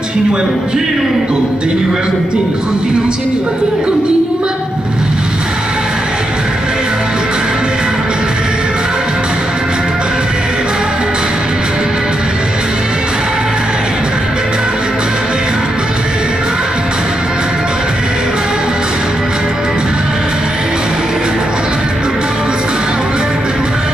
Continuum. Continuum. Continuum. Continuum. Continuum. Continuum. Yeah,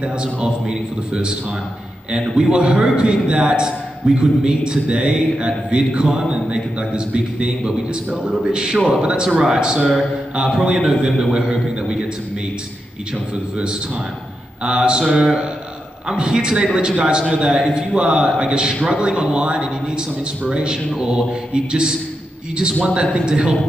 19,000 off meeting for the first time. And we were hoping that we could meet today at VidCon and make it like this big thing, but we just fell a little bit short, but that's all right. So uh, probably in November, we're hoping that we get to meet each other for the first time. Uh, so uh, I'm here today to let you guys know that if you are, I guess, struggling online and you need some inspiration or you just you just want that thing to help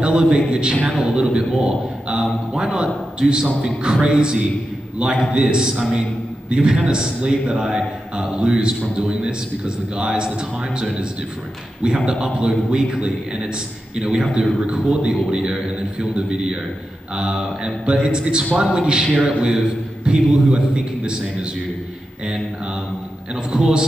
elevate your channel a little bit more, um, why not do something crazy like this? I mean, the amount of sleep that I uh, lose from doing this because the guys, the time zone is different. We have to upload weekly, and it's you know we have to record the audio and then film the video. Uh, and but it's it's fun when you share it with people who are thinking the same as you. And um, and of course,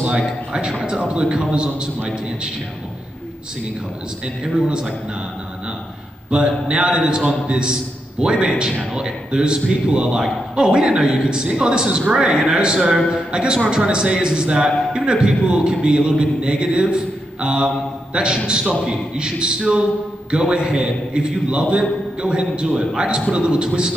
like I tried to upload covers onto my dance channel, singing covers, and everyone was like, nah, nah, nah. But now that it's on this boy band channel, those people are like, oh, we didn't know you could sing. Oh, this is great, you know. So I guess what I'm trying to say is, is that even though people can be a little bit negative, um, that shouldn't stop you. You should still go ahead. If you love it, go ahead and do it. I just put a little twist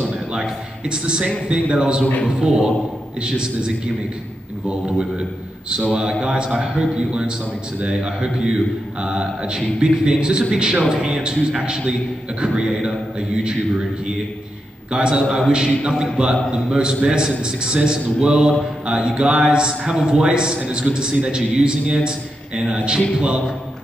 on it. Like it's the same thing that I was doing before. It's just there's a gimmick involved with it. So, uh, guys, I hope you learned something today. I hope you uh, achieve big things. Just a big show of hands who's actually a creator, a YouTuber in here. Guys, I, I wish you nothing but the most best and success in the world. Uh, you guys have a voice, and it's good to see that you're using it. And uh, cheap plug,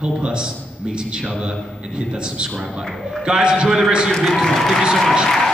help us meet each other and hit that subscribe button. Guys, enjoy the rest of your video. Thank you so much.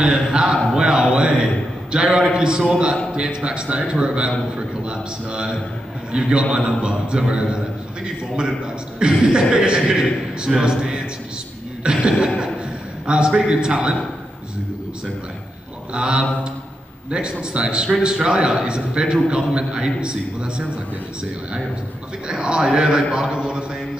Talent can one man have? Wow, way. J Rod, if you saw that dance backstage, we're available for a collab, so you've got my number. Don't worry about it. I think he vomited backstage. Yeah. Saw us dance, he just spewed. Uh, speaking of talent, this is a good little segue. Um, next on stage, Screen Australia is a federal government agency. Well, that sounds like they're the CIA or something. I think they are, yeah, they bug a lot of things.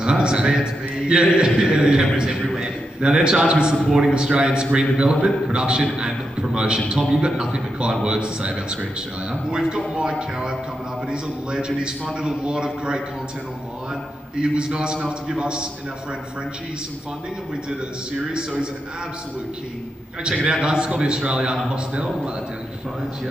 This okay. event, me. Yeah, yeah, yeah, yeah. Cameras everywhere. Now they're charged with supporting Australian screen development, production, and promotion. Tom, you've got nothing but kind words to say about Screen Australia. Well, we've got Mike Cowap coming up, and he's a legend. He's funded a lot of great content online. He was nice enough to give us and our friend Frenchie some funding, and we did a series, so he's an absolute king. Go check it out, guys. It's called the Australiana Hostel. Write that down your phones. Yeah.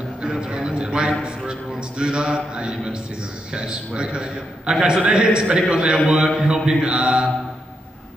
Yeah, wait for everyone to do that. Ah, University Road. Okay, sweet. Okay, yeah. Okay, so they're here to speak on their work helping uh,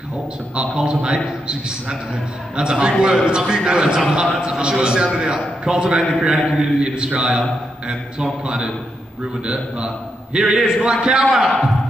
cult- oh, cultivate. Jeez, that, that's a Big word, it's a big word. That's a, hard- that's a I hard should have sounded out. Cultivate the creative community in Australia, and Tom kind of ruined it, but here he is, Mike Cowap.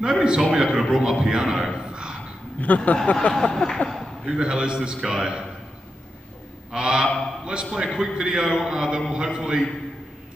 Nobody told me I could have brought my piano. Who the hell is this guy? Uh, let's play a quick video uh, that will hopefully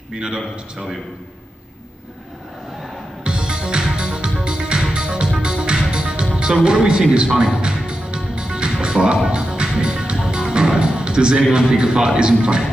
mean I don't have to tell you. So what do we think is funny? A fart? Does anyone think a fart isn't funny?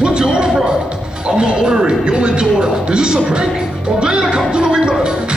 What's your problem? I'm not ordering. You're meant to order. Is this a prank? Dare you come to the window?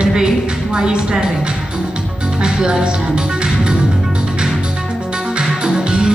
Genevieve, why are you standing? I feel like standing.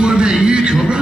What about you, Cobra?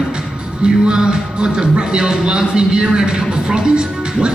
You, uh, like to wrap the old laughing gear around a couple of frothies? What?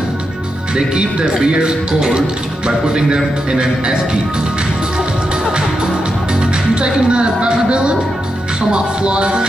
They keep their beers cold by putting them in an esky. You taking the Batmobile in? Somewhat fly.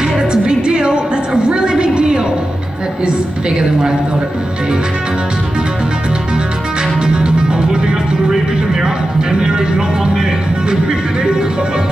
Hey, that's a big deal. That's a really big deal. That is bigger than what I thought it would be. The rear vision mirror, and there is not one there.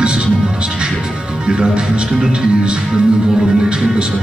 This is not MasterChef. You don't burst into tears and move on to the next episode.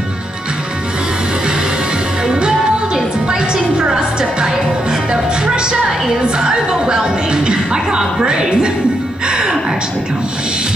The world is waiting for us to fail. The pressure is overwhelming. I can't breathe. I actually can't breathe.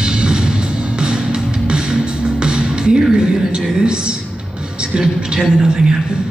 Are you really gonna do this? Just gonna pretend that nothing happened?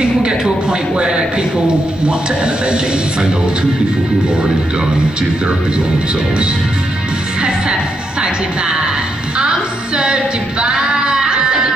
Do you think we'll get to a point where people want to edit their genes? I know two people who've already done gene therapies on themselves. So, so, so divine. I'm so divine. I'm so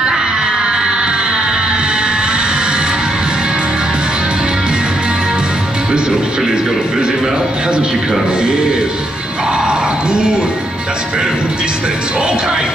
This little filly's got a busy mouth, hasn't she, Colonel? Yes. Ah, good. That's very good distance. Okay.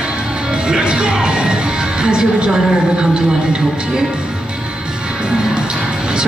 Let's go. Has your vagina ever come to life and talk to you? I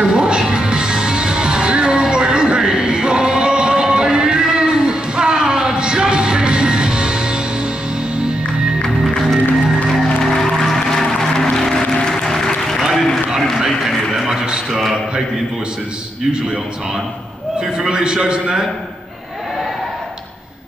didn't make any of them, I just uh, paid the invoices, usually on time. A few familiar shows in there?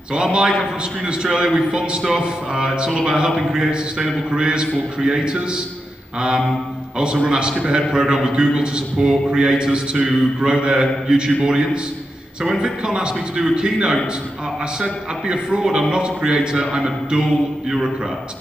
So I'm Mike, I'm from Screen Australia. We fund stuff. Uh, it's all about helping create sustainable careers for creators. Um, I also run our Skip Ahead program with Google to support creators to grow their YouTube audience. So when VidCon asked me to do a keynote, I, said I'd be a fraud. I'm not a creator. I'm a dull bureaucrat.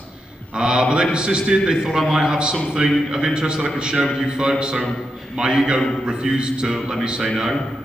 Uh, but they persisted. They thought I might have something of interest that I could share with you folks. So my ego refused to let me say no.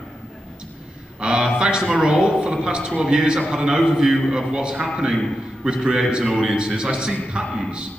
Uh, thanks to my role, for the past 12 years, I've had an overview of what's happening with creators and audiences. I see patterns.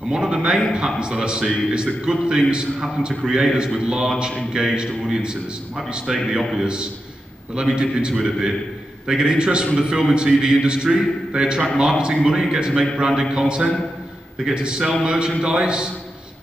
And one of the main patterns that I see is that good things happen to creators with large, engaged audiences. It might be stating the obvious, but let me dip into it a bit. They get interest from the film and TV industry, they attract marketing money and get to make branded content, they get to sell merchandise,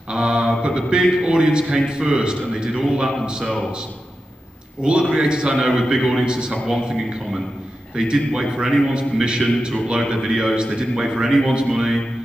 uh, but the big audience came first and they did all that themselves. All the creators I know with big audiences have one thing in common. They didn't wait for anyone's permission to upload their videos, they didn't wait for anyone's money,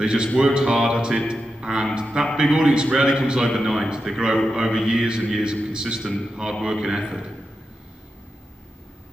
they just worked hard at it, and that big audience rarely comes overnight. They grow over years and years of consistent hard work and effort.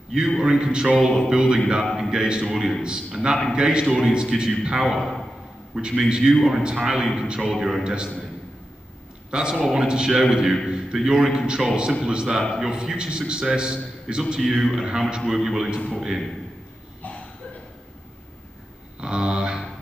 You are in control of building that engaged audience, and that engaged audience gives you power, which means you are entirely in control of your own destiny. That's all I wanted to share with you, that you're in control, simple as that. Your future success is up to you and how much work you're willing to put in. Uh,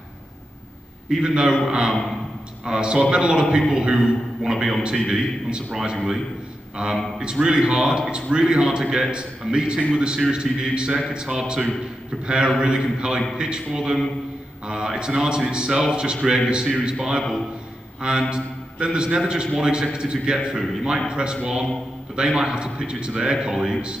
even though, um, uh, so I've met a lot of people who want to be on TV, unsurprisingly. Um, it's really hard. It's really hard to get a meeting with a serious TV exec. It's hard to prepare a really compelling pitch for them. Uh, it's an art in itself, just creating a series Bible. And then there's never just one executive to get through. You might impress one, but they might have to pitch it to their colleagues.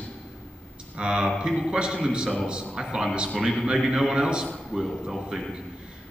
Uh, people question themselves. I find this funny, but maybe no one else will, they'll think.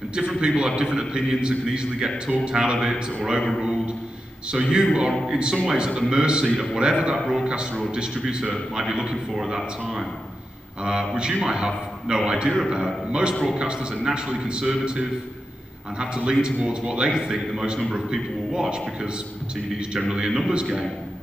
And different people have different opinions and can easily get talked out of it or overruled. So you are, in some ways, at the mercy of whatever that broadcaster or distributor might be looking for at that time, uh, which you might have no idea about. Most broadcasters are naturally conservative and have to lean towards what they think the most number of people will watch because TV is generally a numbers game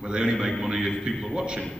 where they only make money if people are watching.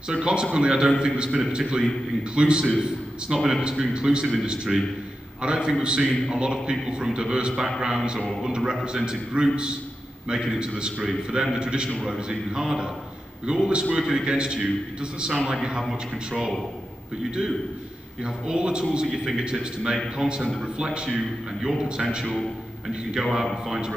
So consequently, I don't think there's been a particularly inclusive, it's not been a particularly inclusive industry. I don't think we've seen a lot of people from diverse backgrounds or underrepresented groups making it to the screen. For them, the traditional road is even harder. With all this working against you, it doesn't sound like you have much control, but you do. You have all the tools at your fingertips to make content that reflects you and your potential, and you can go out and find your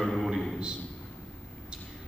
own audience.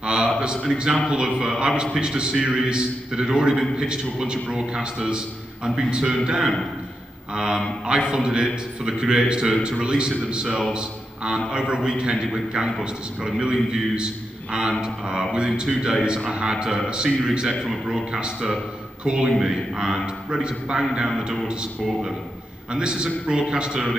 Uh, there's an example of, uh, I was pitched a series that had already been pitched to a bunch of broadcasters and been turned down. Um, I funded it for the creators to, to release it themselves, and over a weekend it went gangbusters. It got a million views, and uh, within two days I had uh, a senior exec from a broadcaster calling me and ready to bang down the door to support them. And this is a broadcaster, an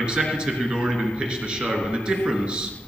executive who'd already been pitched the show, and the difference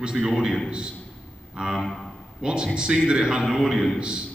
was the audience. Um, once he'd seen that it had an audience,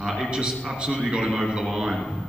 uh, it just absolutely got him over the line.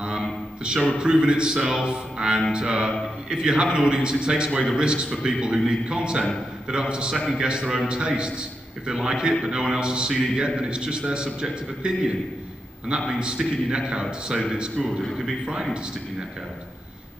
Um, the show had proven itself, and uh, if you have an audience, it takes away the risks for people who need content. They don't have to second guess their own tastes. If they like it, but no one else has seen it yet, then it's just their subjective opinion. And that means sticking your neck out to say that it's good, and it can be frightening to stick your neck out.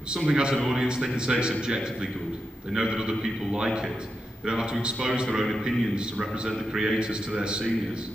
If something has an audience, they can say it's objectively good. They know that other people like it. They don't have to expose their own opinions to represent the creators to their seniors.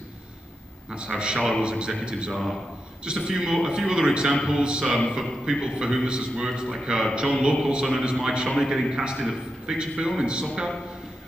That's how shallow us executives are. Just a few more, a few other examples um, for people for whom this has worked, like uh, Jon Luc, also known as Mychonny, getting cast in a feature film in soccer.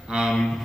Um,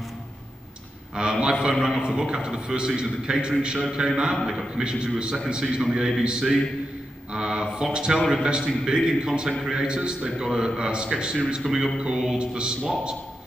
uh, my phone rang off the hook after the first season of the Katering Show came out. They got commissioned to do a second season on the ABC. Uh, Foxtel are investing big in content creators. They've got a, a sketch series coming up called The Slot,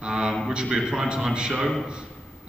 um, which will be a primetime show.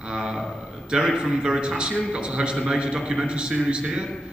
Uh, Derek from Veritasium got to host a major documentary series here.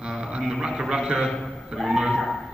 Uh, and the RackaRacka, anyone knows,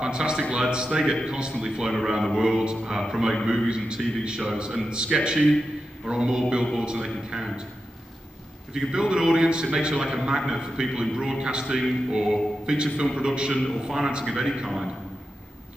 fantastic lads. They get constantly flown around the world, uh, promoting movies and TV shows. And SketchShe are on more billboards than they can count. If you can build an audience, it makes you like a magnet for people in broadcasting or feature film production or financing of any kind.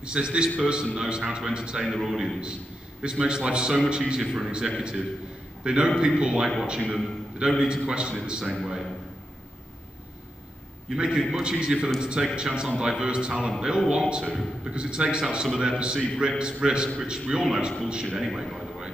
It says this person knows how to entertain their audience. This makes life so much easier for an executive. They know people like watching them. They don't need to question it the same way. You're making it much easier for them to take a chance on diverse talent. They all want to, because it takes out some of their perceived risk, risk which we all know is bullshit anyway, by the way.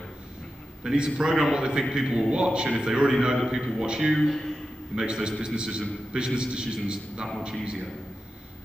They need to program what they think people will watch, and if they already know that people watch you, it makes those businesses and business decisions that much easier.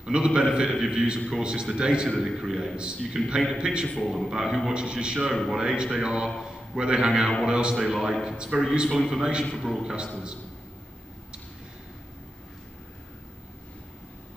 Another benefit of your views, of course, is the data that it creates. You can paint a picture for them about who watches your show, what age they are, where they hang out, what else they like. It's very useful information for broadcasters.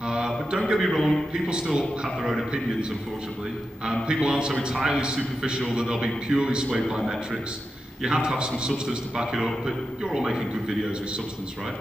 Uh, but don't get me wrong, people still have their own opinions, unfortunately. Um, people aren't so entirely superficial that they'll be purely swayed by metrics. You have to have some substance to back it up, but you're all making good videos with substance, right?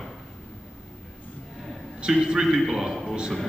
Two, three people are. Awesome.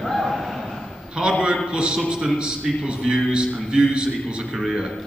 Hard work plus substance equals views, and views equals a career.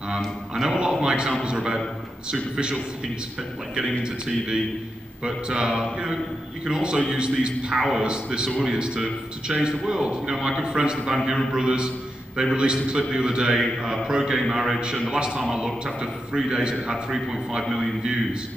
Um, I know a lot of my examples are about superficial things, like getting into TV, but uh, you know, you can also use these powers, this audience, to, to change the world. You know, my good friends, the Van Vuuren brothers, they released a clip the other day, uh, pro gay marriage, and the last time I looked, after three days, it had 3.5 million views.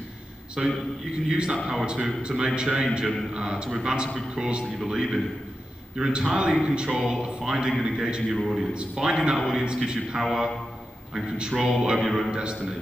So you can use that power to, to make change and uh, to advance a good cause that you believe in. You're entirely in control of finding and engaging your audience. Finding that audience gives you power and control over your own destiny.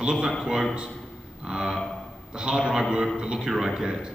I love that quote. Uh, the harder I work, the luckier I get.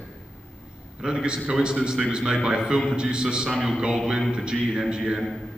I don't think it's a coincidence that it was made by a film producer, Samuel Goldwyn, the G MGM.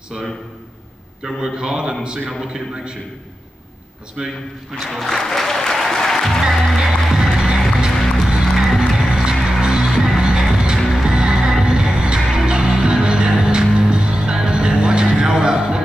So go work hard and see how lucky it makes you. That's me. Thanks, guys.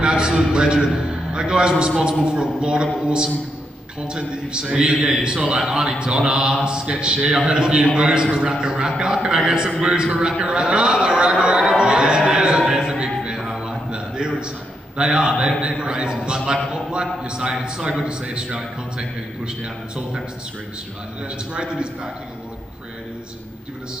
Absolute legend. That guy's responsible for a lot of awesome content that you've seen. Well, you, yeah, you saw like Aunty Donna, SketchShe. I heard a few woos for RackaRacka. Can I get some woos for RackaRacka? Ah, the RackaRacka boys. Yeah, there's a, there's a big fan. I like that. They're insane. They are. They're, they're crazy. But like, like you're saying, it's so good to see Australian content getting pushed out. And it's all thanks to Screen Australia. Yeah, it's great that he's backing a lot of creators and giving us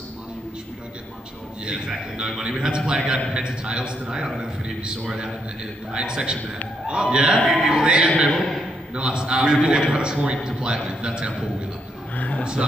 some money, which we don't get much of. Yeah, exactly. No money. We had to play a game of heads or tails today. I don't know if any of you saw it out in the, in the main section there. Oh, yeah, you- you were there? People. Nice. Uh, We we didn't bought even it. have a point to play it with. That's our pool winner. So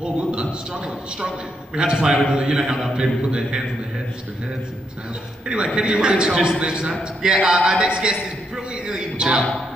all good though. Struggling, struggling. We had to play it with the, you know how the people put their hands on their heads, with heads and tails. Anyway, can you want to introduce the next act? Yeah, uh, our next guest is brilliantly Watch out.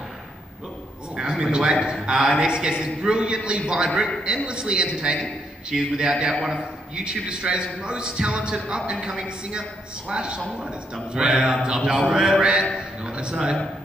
I'm in the way. Uh, our next guest is brilliantly vibrant, endlessly entertaining. She is without doubt one of YouTube Australia's most talented up and coming singer slash songwriters. Double threat. Wow, double threat. threat. You know what say.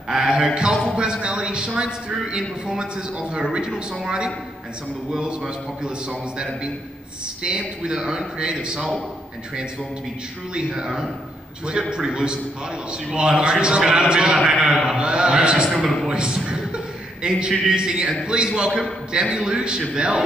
Uh, her colourful personality shines through in performances of her original songwriting and some of the world's most popular songs that have been stamped with her own creative soul and transformed to be truly her own. She was getting pretty loose at the party last She night. was. I reckon she's going to have a bit of a hangover. I hope she's still got a voice. Introducing and please welcome Demi Lou Chevelle.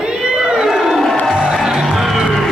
Never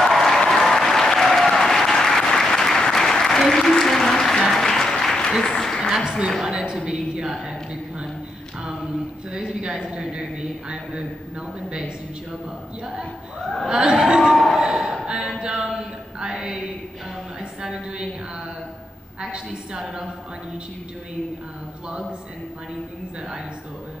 and um, I um, I started doing. Uh, I actually started off on YouTube doing uh, vlogs and funny things that I just thought were,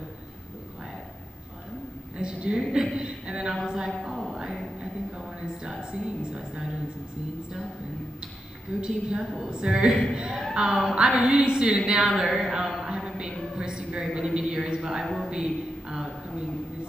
were quite fun, as you do. and then I was like, oh, I, I think I want to start singing, so I started doing some singing stuff and go Team Purple. So um, I'm a uni student now, though. Um, I haven't been posting very many videos, but I will be uh, coming this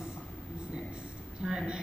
this next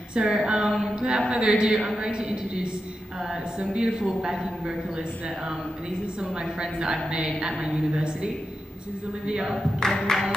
So um, without further ado, I'm going to introduce uh, some beautiful backing vocalists. That um, these are some of my friends that I've made at my university. This is Olivia, Gabrielle.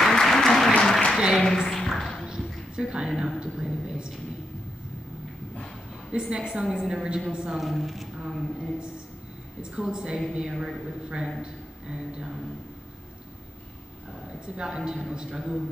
And my friend James, so kind enough to play the bass for me. This next song is an original song, um, and it's it's called "Save Me." I wrote it with a friend, and um, uh, it's about internal struggle,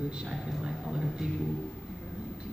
which I feel like a lot of people relate to.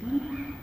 So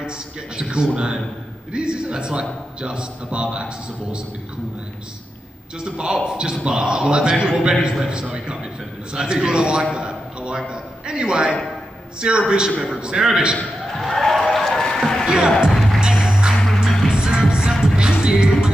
They've great sketches. That's a cool name. It is, isn't it? That's like just above Axis of Awesome with cool names. Just above. Just above. Oh, well, that's ben, good. well, Benny's left, so he can't be offended. So That's good. I like that. I like that. Anyway, Sarah Bishop, everybody. Sarah Bishop. Thank you.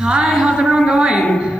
Hi, how's everyone going?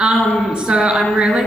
Um, so I'm really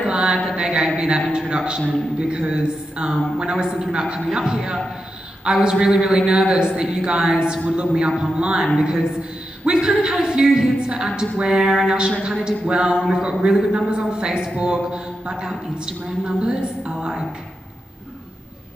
introduction because um, when I was thinking about coming up here, I was really, really nervous that you guys would look me up online because we've kind of had a few hits for activewear and our show kind of did well and we've got really good numbers on Facebook, but our Instagram numbers are like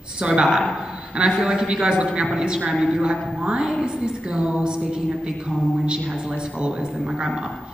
so bad. And I feel like if you guys looked me up on Instagram, you'd be like, why is this girl speaking at VidCon when she has less followers than my grandma?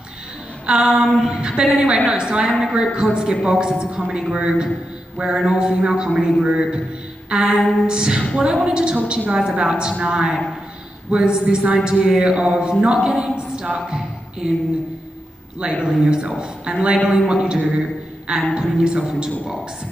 Um, but anyway, no, so I am in a group called SkitBox. It's a comedy group. We're an all female comedy group. And what I wanted to talk to you guys about tonight was this idea of not getting stuck in labeling yourself and labeling what you do and putting yourself into a box.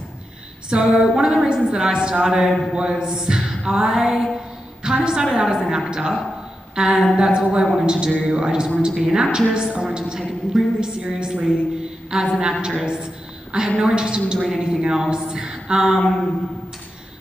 So, one of the reasons that I started was I kind of started out as an actor, and that's all I wanted to do. I just wanted to be an actress, I wanted to be taken really seriously as an actress. I had no interest in doing anything else. Um,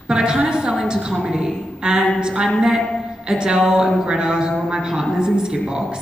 but I kind of fell into comedy, and I met Adele and Greta, who are my partners in SkitBox,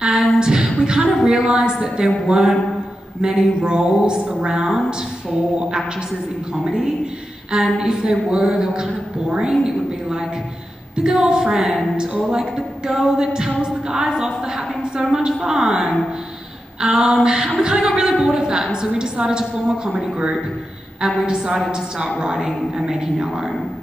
and we kind of realised that there weren't many roles around for actresses in comedy. And if there were, they were kind of boring. It would be like the girlfriend or like the girl that tells the guys off for having so much fun. Um, and we kind of got really bored of that, and so we decided to form a comedy group and we decided to start writing and making our own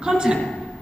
content.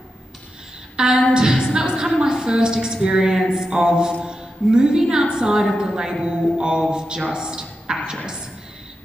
And so that was kind of my first experience of moving outside of the label of just actress.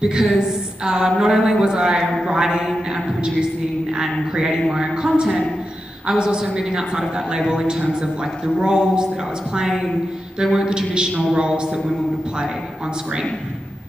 Because uh, not only was I writing and producing and creating my own content, I was also moving outside of that label in terms of like the roles that I was playing. They weren't the traditional roles that women would play on screen.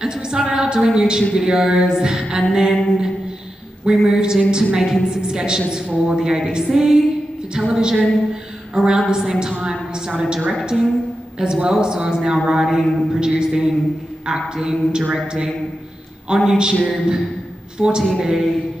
And so we started out doing YouTube videos and then we moved into making some sketches for the ABC, for television. Around the same time, we started directing as well. So I was now writing, producing, acting, directing on YouTube, for TV.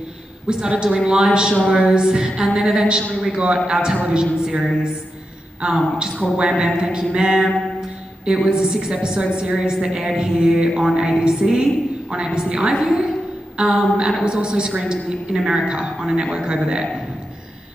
We started doing live shows, and then eventually we got our television series, um, which is called Wham Bam Thank You Ma'am. It was a six episode series that aired here on ABC, on ABC iView, um, and it was also screened in, in America on a network over there.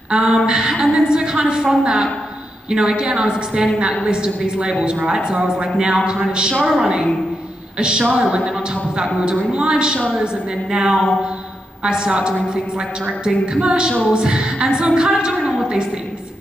Um, and then, so kind of from that, you know, again, I was expanding that list of these labels, right? So I was like now kind of show running a show, and then on top of that, we were doing live shows, and then now I start doing things like directing commercials, and so I'm kind of doing all of these things.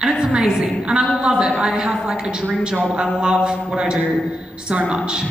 And it's amazing, and I love it. I have like a dream job, I love what I do so much.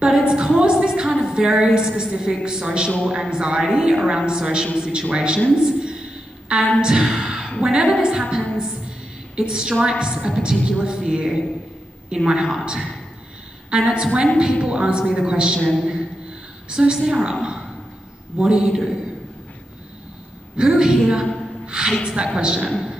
But it's caused this kind of very specific social anxiety around social situations. And whenever this happens, it strikes a particular fear in my heart. And it's when people ask me the question, So, Sarah, what do you do? Who here hates that question?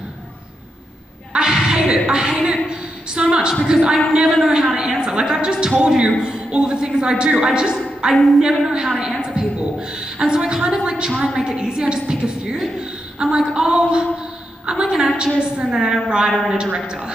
I hate it. I hate it so much because I never know how to answer. Like I've just told you all the things I do. I just I never know how to answer people. And so I kind of like try and make it easy. I just pick a few. I'm like, oh, I'm like an actress and a writer and a director.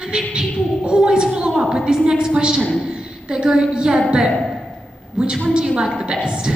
And then people always follow up with this next question. They go, yeah, but which one do you like the best?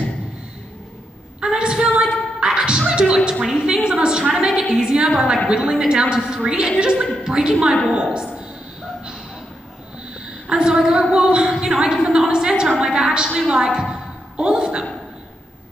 And I just feel like I actually do like 20 things and I was trying to make it easier by like whittling it down to three and you're just like breaking my balls. And so I go, well, you know, I give them the honest answer. I'm like, I actually like all of them.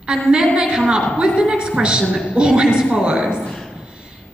And then they come up with the next question that always follows.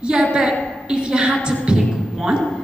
Yeah, but if you had to pick one?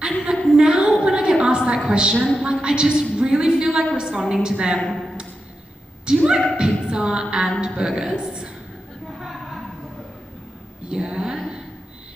And like now when I get asked that question, like I just really feel like responding to them. Do you like pizza and burgers? Yeah.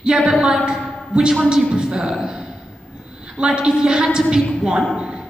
Yeah, but like, which one do you prefer? Like, if you had to pick one,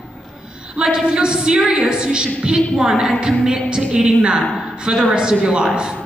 like, if you're serious, you should pick one and commit to eating that for the rest of your life.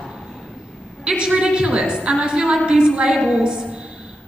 It's ridiculous, and I feel like these labels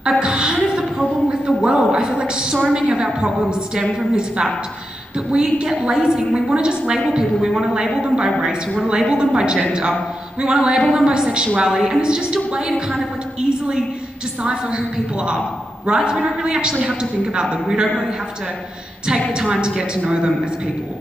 are kind of the problem with the world. I feel like so many of our problems stem from this fact that we get lazy. We want to just label people. We want to label them by race. We want to label them by gender. We want to label them by sexuality. And it's just a way to kind of like easily decipher who people are, right? So we don't really actually have to think about them. We don't really have to take the time to get to know them as people.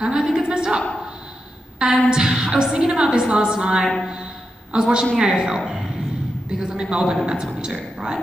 And I think it's messed up. And I was thinking about this last night. I was watching the AFL because I'm in Melbourne and that's what we do, right?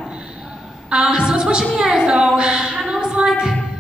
Uh, so I was watching the AFL and I was like,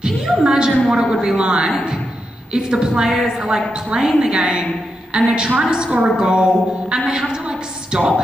can you imagine what it would be like if the players are like playing the game and they're trying to score a goal and they have to like stop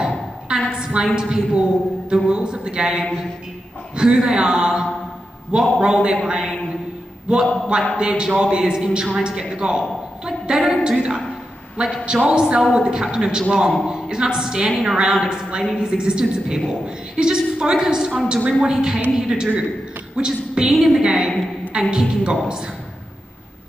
and explain to people the rules of the game, who they are, what role they're playing, what like their job is in trying to get the goal. Like they don't do that. Like Joel Selwood, the captain of Geelong, is not standing around explaining his existence to people. He's just focused on doing what he came here to do, which is being in the game and kicking goals.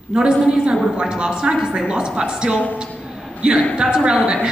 Not as many as I would have liked last night because they lost, but still, you know, that's irrelevant.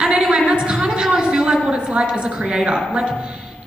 And anyway, that's kind of how I feel like what it's like as a creator. Like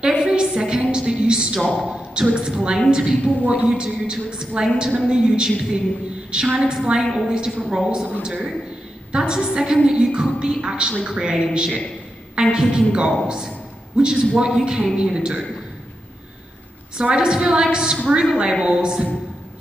every second that you stop to explain to people what you do, to explain to them the YouTube thing, try and explain all these different roles that we do, that's a second that you could be actually creating shit and kicking goals, which is what you came here to do. So I just feel like screw the labels,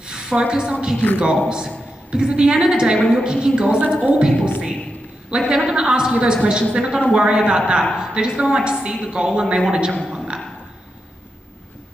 focus on kicking goals. Because at the end of the day, when you're kicking goals, that's all people see. Like they're not going to ask you those questions. They're not going to worry about that. They're just going to like see the goal and they want to jump on that.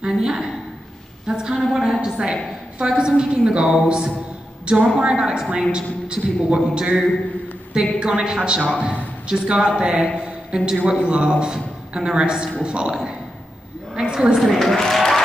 And yeah, that's kind of what I have to say. Focus on kicking the goals. Don't worry about explaining to, to people what you do. They're gonna catch up. Just go out there and do what you love, and the rest will follow. Thanks for listening.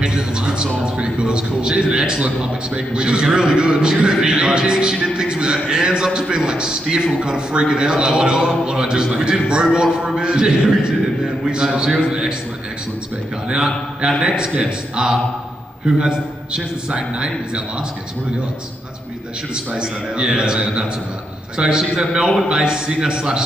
Lamar. Well known to Kendrick Lamar. That's pretty cool. That's cool. She's an excellent public speaker. She was really good. She was engaging. She did things with her hands up, just being like stiff and kind of freaking out. Like, the what do I- time. what do I do We my did hands? robot for a bit. Yeah, we did. Man, we No, she was an excellent, excellent speaker. Now, our next guest, uh, who has, she has the same name as our last guest. What are the odds? That's weird. They should have spaced that out. Yeah, That's that's, good. that's about. So she's a Melbourne-based singer slash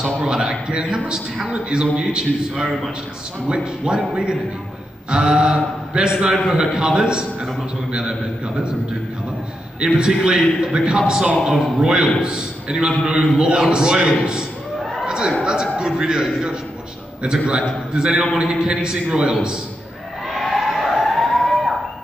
songwriter. Again, how much talent is on YouTube? So much talent. Why didn't we get any? Uh, best known for her covers, and I'm not talking about her bad covers, I'm doing cover. In particularly, the cup song of Royals. Anyone familiar with Lorde That was Royals? That's a that's a good video. You guys should watch that. That's a great. Does anyone want to hear Kenny sing Royals?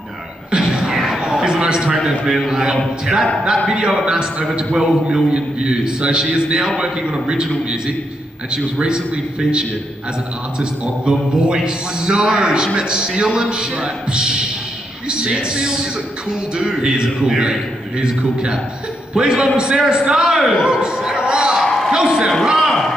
No. He's the most tone deaf man in the world. That, that video amassed over 12 million views. So she is now working on original music, and she was recently featured as an artist on The Voice. I know. She met Seal and shit. You seen Yes. Seal? He's a cool dude. He's a cool man. He's a cool cat. Please welcome Sarah Stone. Sarah. Go Sarah.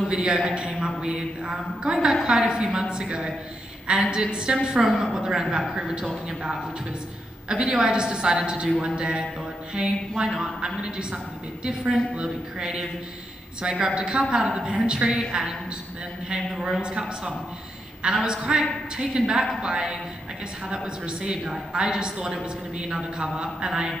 What the Roundabout crew were talking about, which was a video I just decided to do one day. I thought, hey, why not? I'm going to do something a bit different, a little bit creative. So I grabbed a cup out of the pantry, and then came the Royals Cup song. And I was quite taken back by, I guess, how that was received. I, I just thought it was going to be another cover, and I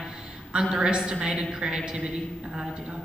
underestimated creativity and idea.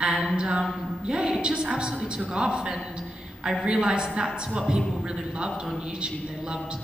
And um, yeah, it just absolutely took off, and I realized that's what people really loved on YouTube. They loved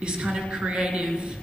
this kind of creative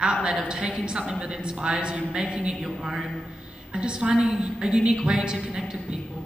outlet of taking something that inspires you, making it your own, and just finding a unique way to connect with people.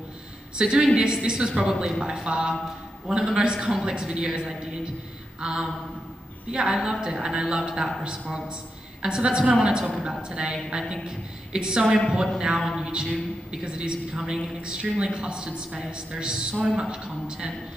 So doing this, this was probably by far one of the most complex videos I did. Um, but yeah, I loved it and I loved that response. And so that's what I want to talk about today. I think it's so important now on YouTube because it is becoming an extremely clustered space. There's so much content,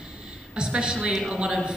especially a lot of,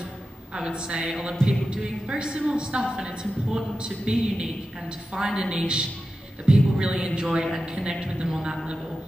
I would say, a lot of people doing very similar stuff and it's important to be unique and to find a niche that people really enjoy and connect with them on that level.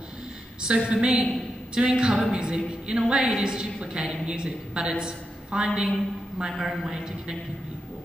So for me, doing cover music, in a way it is duplicating music, but it's finding my own way to connect with people.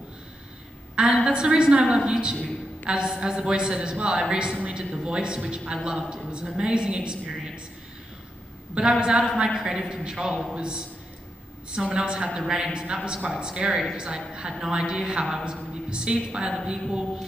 And that's the reason I love YouTube. As, as the voice said as well, I recently did The Voice, which I loved. It was an amazing experience. But I was out of my creative control. It was someone else had the reins, and that was quite scary because I had no idea how I was going to be perceived by other people.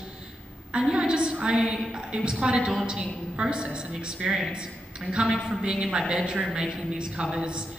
And yeah, I just, I, it was quite a daunting process and experience. And coming from being in my bedroom making these covers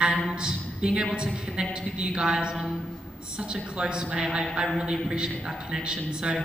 and being able to connect with you guys on such a close way, I, I really appreciate that connection. So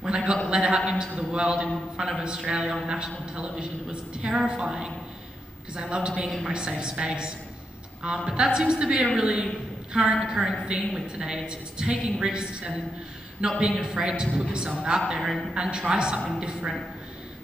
when I got let out into the world in front of Australia on national television, it was terrifying because I loved being in my safe space. Um, but that seems to be a really current occurring theme with today. It's, it's taking risks and not being afraid to put yourself out there and, and try something different.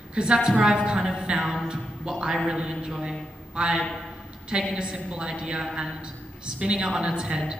Because that's where I've kind of found what I really enjoy by taking a simple idea and spinning it on its head.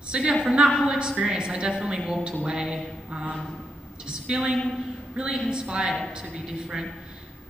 So yeah, from that whole experience, I definitely walked away um, just feeling really inspired to be different.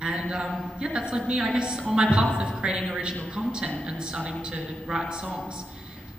And um, yeah, that's like me, I guess, on my path of creating original content and starting to write songs.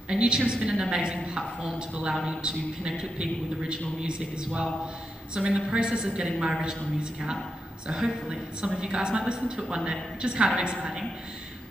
And YouTube's been an amazing platform to allow me to connect with people with original music as well. So I'm in the process of getting my original music out. So hopefully some of you guys might listen to it one day, which is kind of exciting.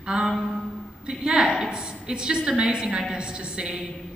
Um, but yeah, it's, it's just amazing, I guess, to see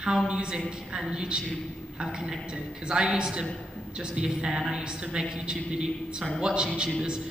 how music and YouTube have connected. Because I used to just be a fan. I used to make YouTube videos, sorry, watch YouTubers.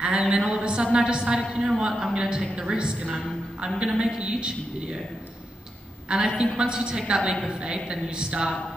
And then all of a sudden I decided, you know what, I'm gonna take the risk and I'm, I'm gonna make a YouTube video. And I think once you take that leap of faith and you start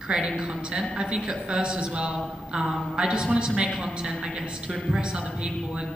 creating content, I think at first as well, um, I just wanted to make content, I guess, to impress other people and,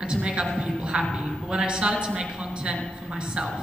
and to make other people happy. But when I started to make content for myself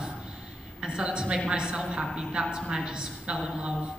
and started to make myself happy, that's when I just fell in love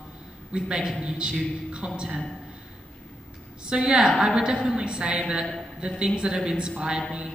with making YouTube content. So yeah, I would definitely say that the things that have inspired me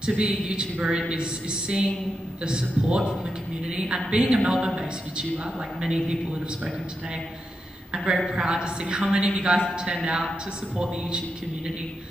to be a YouTuber is, is seeing the support from the community and being a Melbourne-based YouTuber, like many people that have spoken today. I'm very proud to see how many of you guys have turned out to support the YouTube community.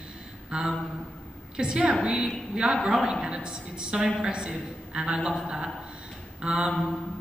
Because um, yeah, we, we are growing and it's, it's so impressive and I love that. Um,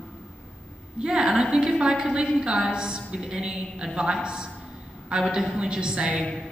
yeah, and I think if I could leave you guys with any advice, I would definitely just say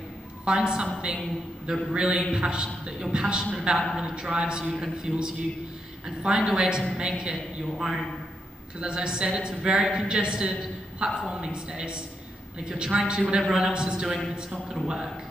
find something that really passion, that you're passionate about and really drives you and fuels you, and find a way to make it your own. Because as I said, it's a very congested platform these days. If you're trying to do what everyone else is doing, it's not going to work.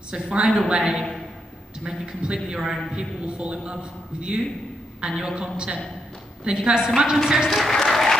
So find a way to make it completely your own. People will fall in love with you and your content. Thank you guys so much. I'm Sarah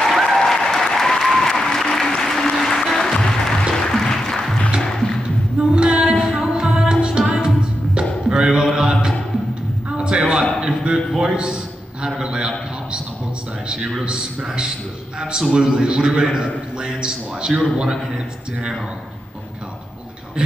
Very well done. I'll tell you what, if the voice hadn't allowed cups up on stage, she would have smashed it. Absolutely, it would have been a landslide. She would have won it hands down on the cup. On the cup.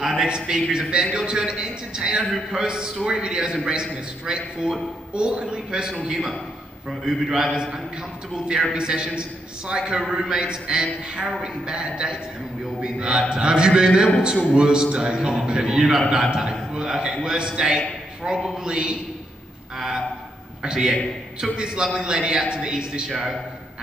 Our next speaker is a fangirl turned entertainer who posts story videos embracing a straightforward, awkwardly personal humour. From Uber drivers, uncomfortable therapy sessions, psycho roommates, and harrowing bad dates. Haven't we all been there? Have you been there? What's your worst day? Come on, Kenny, you've had a bad day. Well, okay, worst date, probably. Uh, actually, yeah. Took this lovely lady out to the Easter show. Uh, I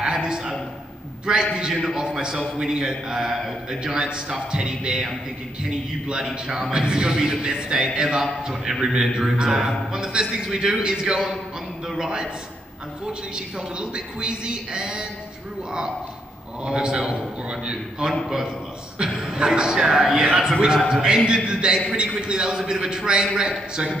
had this um, great vision of myself winning a, uh, a giant stuffed teddy bear. I'm thinking, Kenny, you bloody charmer. This is going to be the best date ever. That's what every man dreams Uh, of. one of the first things we do is go on, on the rides. Unfortunately, she felt a little bit queasy and threw up. On herself or on you? On both of us. which, uh, yeah, That's a which bad ended the day pretty quickly. That was a bit of a train wreck. Second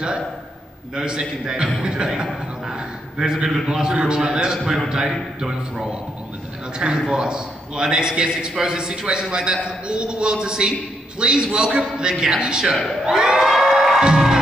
day? No second day, unfortunately. There's a bit of advice for you all out there. Plan on dating. Don't throw up on the day. That's good advice. Well, our next guest exposes situations like that for all the world to see. Please welcome The Gabby Show.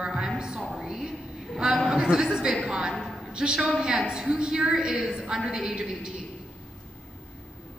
I'm sorry. Um, okay, so this is VidCon. Just show of hands, who here is under the age of 18?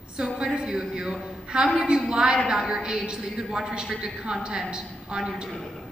So quite a few of you. How many of you lied about your age so that you could watch restricted content on YouTube?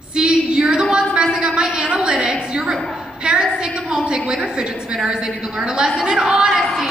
See, you're the ones messing up my analytics. Your parents take them home, take away their fidget spinners. They need to learn a lesson in honesty.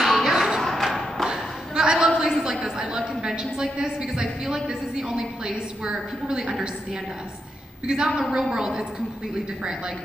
But I love places like this. I love conventions like this because I feel like this is the only place where people really understand us. Because out in the real world, it's completely different. Like,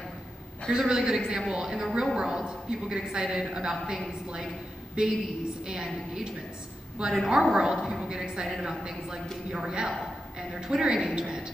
here's a really good example. In the real world, people get excited about things like babies and engagements. But in our world, people get excited about things like baby Ariel and their Twitter engagement.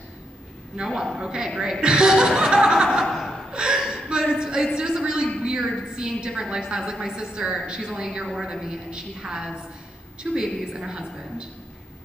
No one. Okay, great. but it's, it's just really weird seeing different lifestyles. Like my sister, she's only a year older than me, and she has two babies and a husband.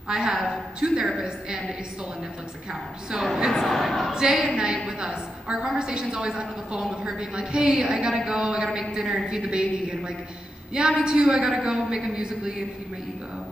I have two therapists and a stolen Netflix account. So it's day and night with us. Our conversation's always under the phone with her being like, hey, I gotta go, I gotta make dinner and feed the baby. And like, yeah, me too, I gotta go make a Musical.ly and feed my ego.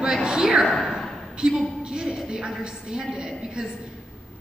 But here, people get it, they understand it because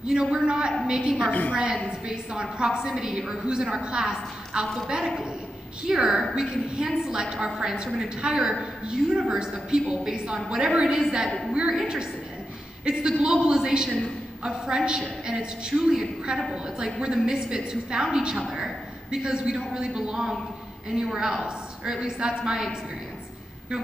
you know, we're not making our friends based on proximity or who's in our class alphabetically. Here, we can hand select our friends from an entire universe of people based on whatever it is that we're interested in. It's the globalization of friendship, and it's truly incredible. It's like we're the misfits who found each other because we don't really belong anywhere else, or at least that's my experience. You know,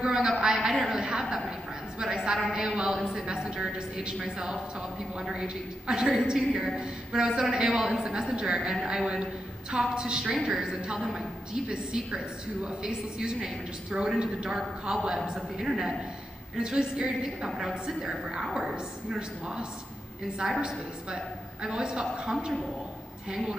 growing up, I, I didn't really have that many friends, but I sat on AOL Instant Messenger, just aged myself to all the people under, age, under 18 here, but I sit on AOL Instant Messenger and I would talk to strangers and tell them my deepest secrets to a faceless username and just throw it into the dark cobwebs of the internet. And it's really scary to think about, but I would sit there for hours, you know, just lost in cyberspace. But I've always felt comfortable, tangled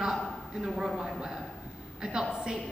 up in the World Wide Web. I felt safe.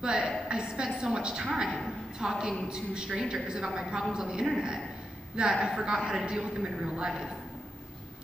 But I spent so much time talking to strangers about my problems on the internet that I forgot how to deal with them in real life.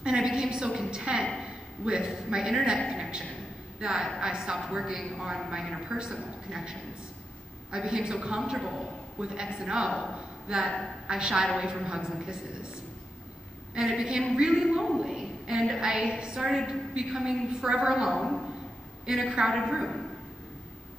And I became so content with my internet connection that I stopped working on my interpersonal connections. I became so comfortable with X and O that I shied away from hugs and kisses. And it became really lonely, and I started becoming forever alone in a crowded room.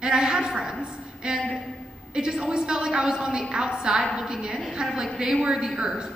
And I had friends, and it just always felt like I was on the outside looking in, kind of like they were the earth,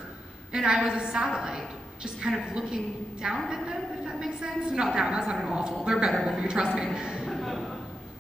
and I was a satellite, just kind of looking down at them, that makes sense. Not down, that's not awful. They're better than you, trust me.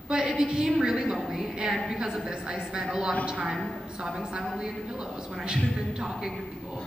But it became really lonely, and because of this, I spent a lot of time sobbing silently into pillows when I should have been talking to people.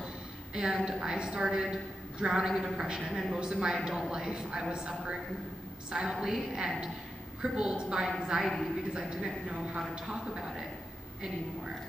And I started drowning in depression, and most of my adult life, I was suffering silently and crippled by anxiety because I didn't know how to talk about it anymore.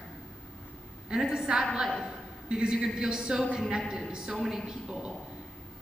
And it's a sad life because you can feel so connected to so many people,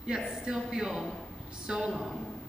yet still feel so long.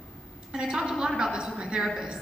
And I talked a lot about this with my therapist,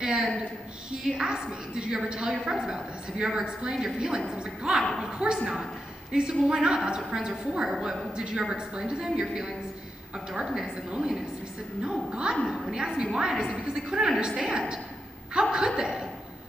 and he asked me, Did you ever tell your friends about this? Have you ever explained your feelings? I was like, God, of course not. And he said, Well, why not? That's what friends are for. What, did you ever explain to them your feelings of darkness and loneliness? And I said, No, God, no. And he asked me why, and I said, Because they couldn't understand. How could they?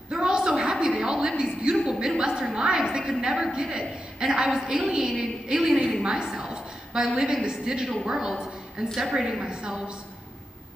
They're all so happy. They all live these beautiful Midwestern lives. They could never get it. And I was alienating, alienating myself by living this digital world and separating myself,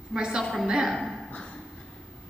myself from them.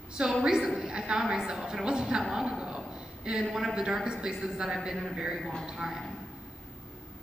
So recently, I found myself, and it wasn't that long ago, in one of the darkest places that I've been in a very long time.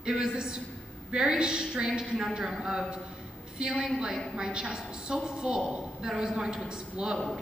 It was this very strange conundrum of feeling like my chest was so full that I was going to explode,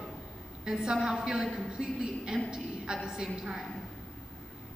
and somehow feeling completely empty at the same time.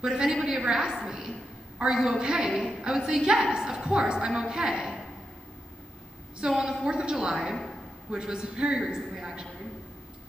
But if anybody ever asked me, Are you okay? I would say, Yes, of course, I'm okay. So on the 4th of July, which was very recently actually,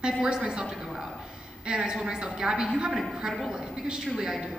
I forced myself to go out. And I told myself, Gabby, you have an incredible life, because truly I do.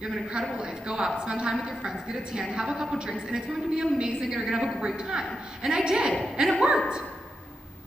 You have an incredible life. Go out, spend time with your friends, get a tan, have a couple drinks, and it's going to be amazing, and you're going to have a great time. And I did, and it worked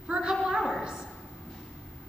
for a couple hours.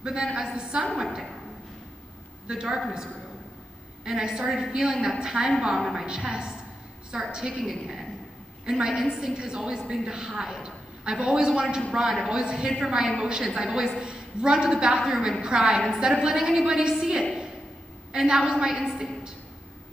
But then as the sun went down, the darkness grew. And I started feeling that time bomb in my chest start ticking again. And my instinct has always been to hide. I've always wanted to run. I've always hid from my emotions. I've always run to the bathroom and cried instead of letting anybody see it. And that was my instinct.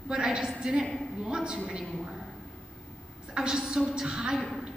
But I just didn't want to anymore. I was just so tired.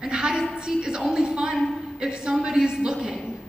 And hide and seek is only fun if somebody's looking.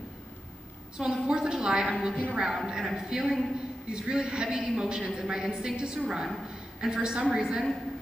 So on the 4th of July, I'm looking around and I'm feeling these really heavy emotions, and my instinct is to run. And for some reason,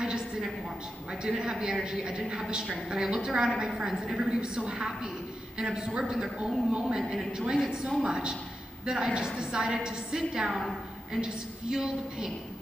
I just didn't want to. I didn't have the energy, I didn't have the strength. And I looked around at my friends, and everybody was so happy and absorbed in their own moment and enjoying it so much that I just decided to sit down and just feel the pain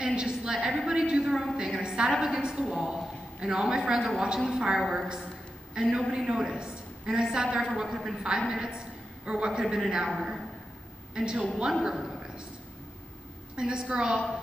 and just let everybody do their own thing. And I sat up against the wall, and all my friends are watching the fireworks, and nobody noticed. And I sat there for what could have been five minutes or what could have been an hour until one girl noticed. And this girl,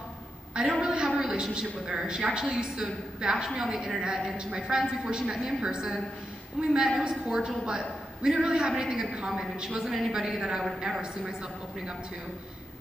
I don't really have a relationship with her. She actually used to bash me on the internet and to my friends before she met me in person. When we met, it was cordial, but we didn't really have anything in common, and she wasn't anybody that I would ever see myself opening up to.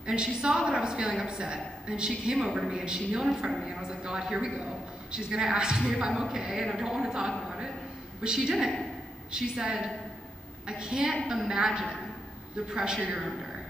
And she saw that I was feeling upset, and she came over to me and she kneeled in front of me, and I was like, God, here we go. She's gonna ask me if I'm okay, and I don't want to talk about it. But she didn't. She said, I can't imagine the pressure you're under,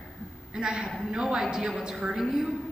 and I have no idea what's hurting you,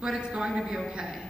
but it's going to be okay.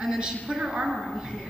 And then she put her arm around me,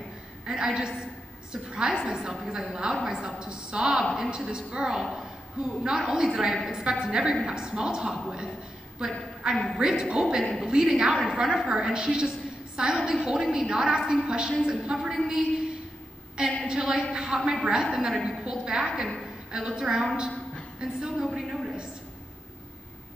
and I just surprised myself because I allowed myself to sob into this girl who not only did I expect to never even have small talk with, but I'm ripped open and bleeding out in front of her, and she's just silently holding me, not asking questions, and comforting me, and until I caught my breath, and then I'd be pulled back, and I looked around, and still nobody noticed.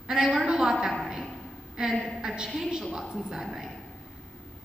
And I learned a lot that night, and I've changed a lot since that night.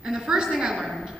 And the first thing I learned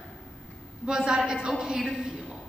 was that it's okay to feel.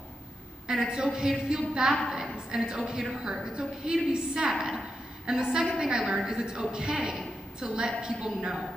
And it's okay to feel bad things, and it's okay to hurt. It's okay to be sad. And the second thing I learned is it's okay to let people know.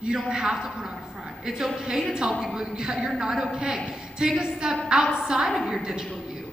You don't have to put on a front. It's okay to tell people "Yeah, you're not okay. Take a step outside of your digital you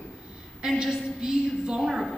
and just be vulnerable.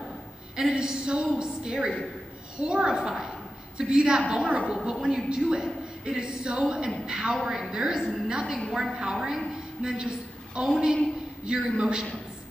And it is so scary, horrifying to be that vulnerable, but when you do it, it is so empowering. There is nothing more empowering than just owning your emotions.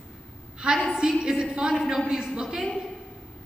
Hide and seek isn't fun if nobody's looking,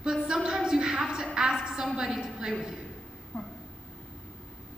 but sometimes you have to ask somebody to play with you.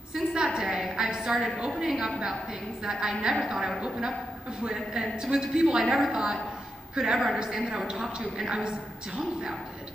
Since that day, I've started opening up about things that I never thought I would open up with, and with people I never thought could ever understand that I would talk to, and I was dumbfounded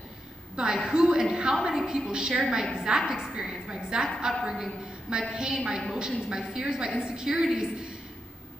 by who and how many people shared my exact experience, my exact upbringing, my pain, my emotions, my fears, my insecurities.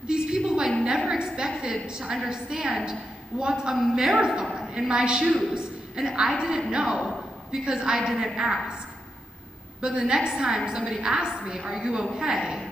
These people who I never expected to understand walked a marathon in my shoes, and I didn't know because I didn't ask. But the next time somebody asked me, Are you okay?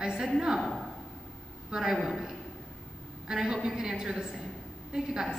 I said no, but I will be. And I hope you can answer the same. Thank you guys.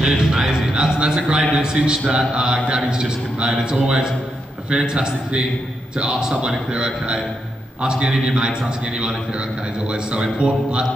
Shit, amazing. That's, that's a great message that uh, Gabby's just conveyed. It's always a fantastic thing to ask someone if they're okay. Asking any of your mates, asking anyone if they're okay is always so important. But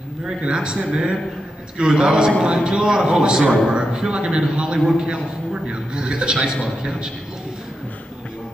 an American accent, man. It's good. That was a good- God. Oh, sorry, bro. I feel like I'm in Hollywood, California. I'm gonna get chased by a couch.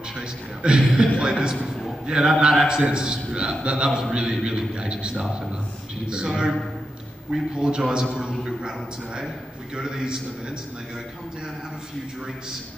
Chase cow. Played this before. Yeah, that, that accent's uh, that, that was really, really engaging stuff. And uh, she did very So we apologise if we're a little bit rattled today. Go to these events and they go, come down, have a few drinks,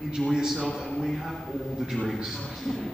enjoy yourself, and we have all the drinks.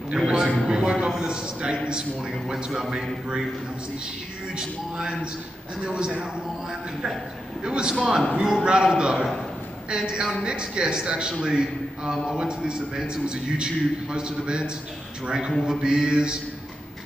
We, woke, we woke up in a state this morning and went to our meet and greet, and there was these huge lines, and there was our line, and it was fun. We were rattled though. And our next guest, actually, um, I went to this event. It was a YouTube hosted event. Drank all the beers,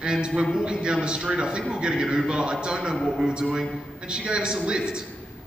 and we're walking down the street. I think we were getting an Uber. I don't know what we were doing, and she gave us a lift.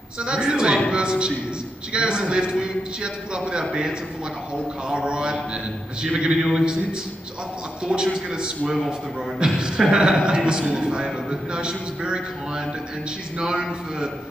So that's the type of person she is. She gave us a lift. We, she had to put up with our banter for like a whole car ride. Man, has she ever given you a lift since? So I, I thought she was going to swerve off the road and just do us all a favour, but no, she was very kind, and she's known for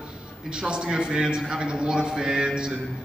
entrusting her fans and having a lot of fans, and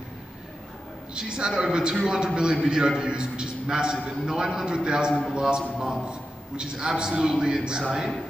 she's had over 200 million video views, which is massive, and 900,000 in the last month, which is absolutely insane.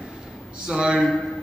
So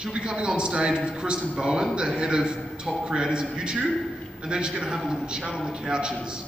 She'll be coming on stage with Kristen Bowen, the head of top creators at YouTube, and then she's going to have a little chat on the couches.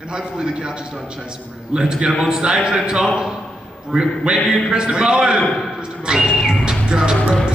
And hopefully the couches don't chase them around. Let's get them on stage then, Tom. Wendy Kristen Wendy Bowen. Kristen Bowen.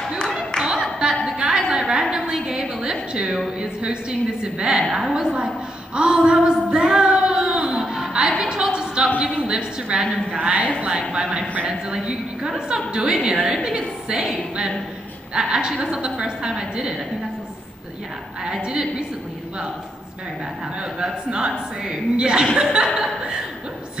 Random guys, like by my friends. They're like, you, you gotta stop doing it. I don't think it's safe. And a- actually, that's not the first time I did it. I think that's s- yeah, I, I did it recently as well. It's, it's very bad habit. No, that's not safe. Yeah. Whoops.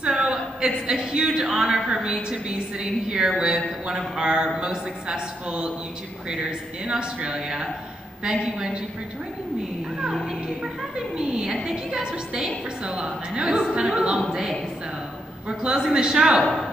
So it's a huge honor for me to be sitting here with one of our most successful YouTube creators in Australia. Thank you, Wengie, for joining me. Oh, thank you for having me. And thank you guys for staying for so long. I know it's kind of a long day, so. We're closing the show.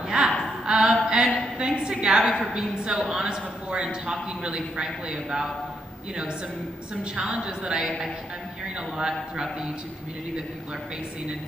Yes. Um, and thanks to Gabby for being so honest before and talking really frankly about, you know, some some challenges that I, I I'm hearing a lot throughout the YouTube community that people are facing. And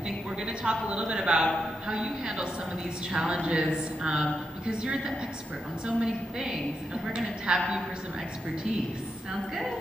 I think we're going to talk a little bit about how you handle some of these challenges um, because you're the expert on so many things, and we're going to tap you for some expertise. Sounds good.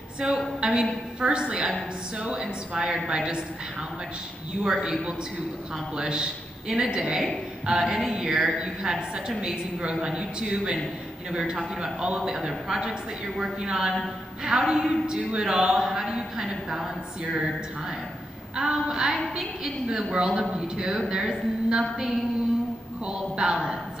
So, I mean, firstly, I'm so inspired by just how much you are able to accomplish in a day, uh, in a year. You've had such amazing growth on YouTube, and you know, we were talking about all of the other projects that you're working on. How do you do it all? How do you kind of balance your time? Um, I think in the world of YouTube, there's nothing called balance.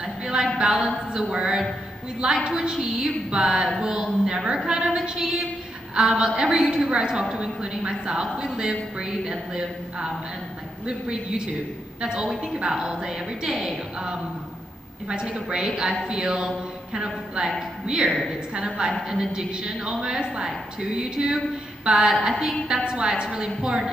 I feel like balance is a word we'd like to achieve, but we'll never kind of achieve. Um, every YouTuber I talk to, including myself, we live, breathe, and live, um, and like live, breathe YouTube. That's all we think about all day, every day. Um, if I take a break, I feel kind of like weird. It's kind of like an addiction almost, like to YouTube. But I think that's why it's really important,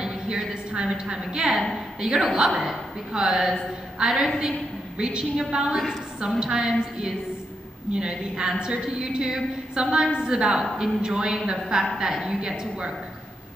and you hear this time and time again, that you gotta love it because I don't think reaching a balance sometimes is, you know, the answer to YouTube. Sometimes it's about enjoying the fact that you get to work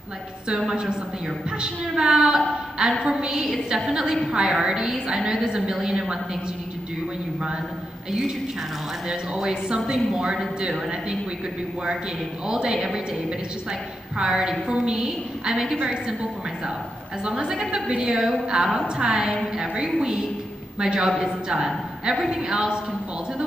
like so much on something you're passionate about. And for me, it's definitely priorities. I know there's a million and one things you need to do when you run a YouTube channel, and there's always something more to do. And I think we could be working all day, every day, but it's just like priority. For me, I make it very simple for myself. As long as I get the video out on time every week, my job is done. Everything else can fall to the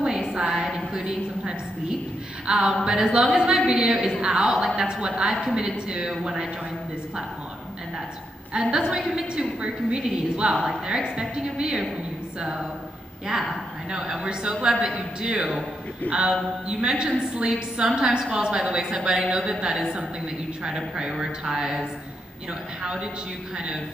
wayside, including sometimes sleep. Um, but as long as my video is out, like that's what I've committed to when I joined this platform, and that's and that's what I commit to for community as well. Like they're expecting a video from you, so yeah. I know, and we're so glad that you do. Um, you mentioned sleep sometimes falls by the wayside, but I know that that is something that you try to prioritize. You know, how did you kind of,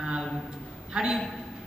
um, how do you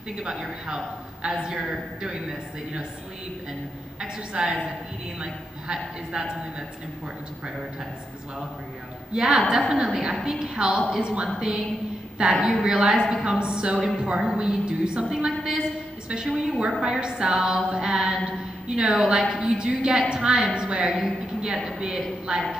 think about your health as you're doing this? That you know, sleep and exercise and eating, like, ha- is that something that's important to prioritize as well for you? Yeah, definitely. I think health is one thing that you realize becomes so important when you do something like this, especially when you work by yourself and you know, like you do get times where you, you can get a bit like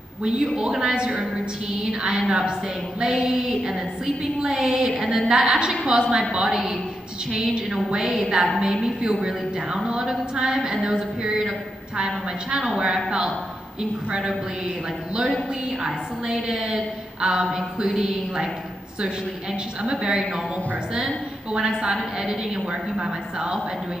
when you organize your own routine, I end up staying late and then sleeping late, and then that actually caused my body to change in a way that made me feel really down a lot of the time. And there was a period of time on my channel where I felt incredibly like lonely, isolated, um, including like socially anxious. I'm a very normal person, but when I started editing and working by myself and doing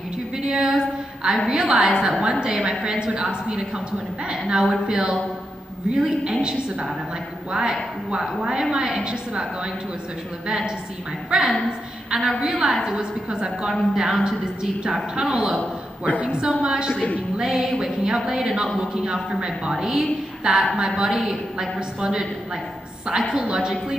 YouTube videos, I realized that one day my friends would ask me to come to an event and I would feel really anxious about it. Like, why, why, why am I anxious about going to a social event to see my friends? And I realized it was because I've gone down to this deep dark tunnel of working so much, sleeping late, waking up late, and not looking after my body. That my body like responded like psychologically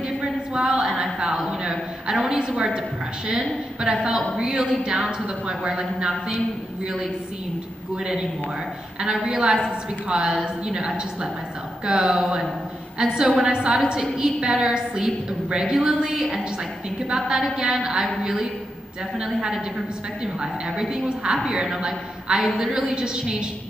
different as well. And I felt, you know, I don't want to use the word depression, but I felt really down to the point where like nothing really seemed good anymore. And I realized it's because, you know, I just let myself go and and so when I started to eat better, sleep regularly, and just like think about that again, I really definitely had a different perspective in life. Everything was happier, and I'm like, I literally just changed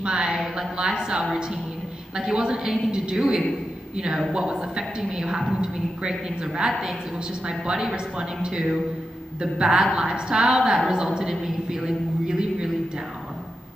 my like lifestyle routine. Like it wasn't anything to do with you know what was affecting me or happening to me, great things or bad things. It was just my body responding to the bad lifestyle that resulted in me feeling really, really down.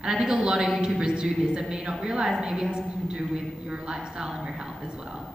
And I think a lot of YouTubers do this and may not realize maybe it has something to do with your lifestyle and your health as well.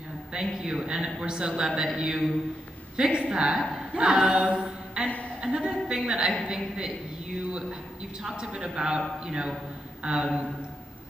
Yeah, thank you. And we're so glad that you fixed that. Yes. Um, and another thing that I think that you you've talked a bit about, you know, um,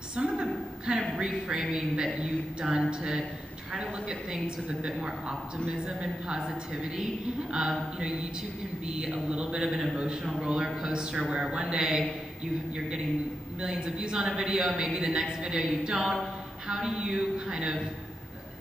some of the kind of reframing that you've done to try to look at things with a bit more optimism and positivity. Um, you know, YouTube can be a little bit of an emotional roller coaster where one day you, you're getting millions of views on a video, maybe the next video you don't. How do you kind of,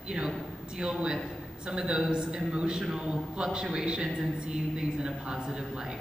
you know, deal with some of those emotional fluctuations and seeing things in a positive light?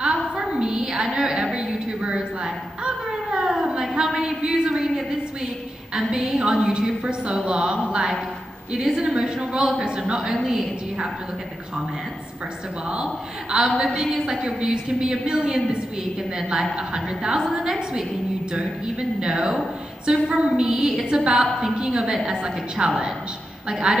Uh, for me, I know every YouTuber is like, algorithm, like how many views are we gonna get this week? And being on YouTube for so long, like it is an emotional roller coaster. Not only do you have to look at the comments, first of all, um, the thing is like your views can be a million this week and then like a hundred thousand the next week and you don't even know. So for me, it's about thinking of it as like a challenge. Like I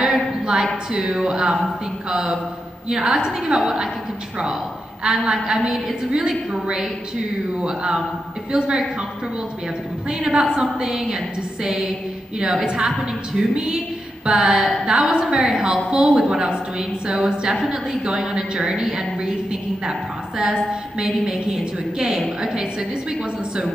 don't like to um, think of, you know, I like to think about what I can control. And like, I mean, it's really great to, um, it feels very comfortable to be able to complain about something and to say, you know, it's happening to me. But that wasn't very helpful with what I was doing. So it was definitely going on a journey and rethinking that process, maybe making it into a game. Okay, so this week wasn't so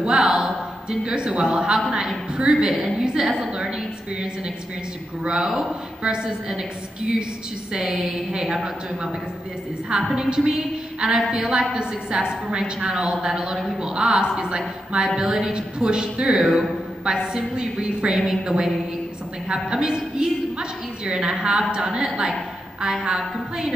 well, didn't go so well. How can I improve it and use it as a learning experience and experience to grow versus an excuse to say, hey, I'm not doing well because this is happening to me. And I feel like the success for my channel that a lot of people ask is like my ability to push through by simply reframing the way something happens. I mean, it's easy, much easier, and I have done it. Like I have complained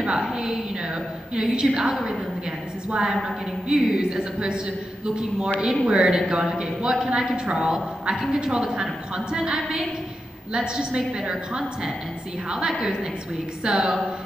about, hey, you know, you know, YouTube algorithms again. This is why I'm not getting views, as opposed to looking more inward and going, okay, what can I control? I can control the kind of content I make. Let's just make better content and see how that goes next week. So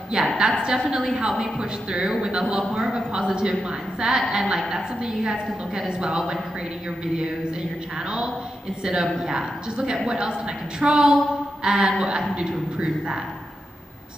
yeah, that's definitely helped me push through with a lot more of a positive mindset. And like that's something you guys can look at as well when creating your videos and your channel. Instead of, yeah, just look at what else can I control and what I can do to improve that.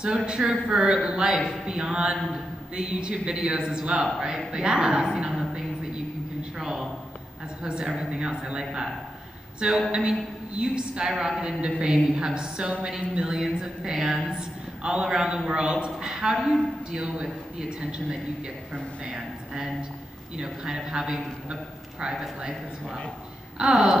So true for life beyond the YouTube videos as well, right? Like Yeah. focusing on the things that you can control as opposed to everything else. I like that. So, I mean, you've skyrocketed into fame. You have so many millions of fans all around the world. How do you deal with the attention that you get from fans and, you know, kind of having a private life as well? Oh,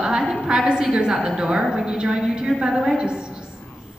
I think privacy goes out the door when you join YouTube, by the way, just,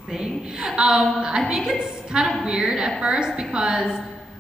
saying. Um, I think it's kind of weird at first because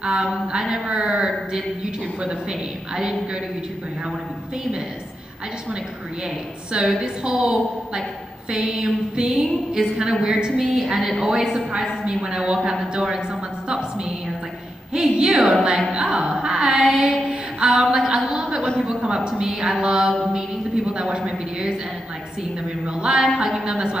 um, I never did YouTube for the fame. I didn't go to YouTube going, I want to be famous. I just want to create. So this whole like fame thing is kind of weird to me and it always surprises me when I walk out the door and someone stops me and it's like, hey you, I'm like, oh, hi. Um, like I love it when people come up to me. I love meeting the people that watch my videos and like seeing them in real life, hugging them. That's why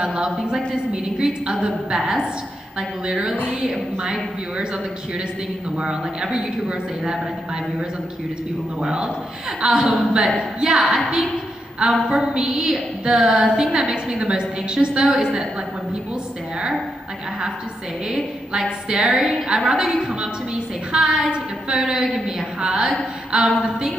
I love things like this. Meet and greets are the best. Like literally, my viewers are the cutest thing in the world. Like every YouTuber will say that, but I think my viewers are the cutest people in the world. Um, but yeah, I think um, for me, the thing that makes me the most anxious though is that like when people stare, like I have to say, like staring, I'd rather you come up to me, say hi, take a photo, give me a hug. Um, the thing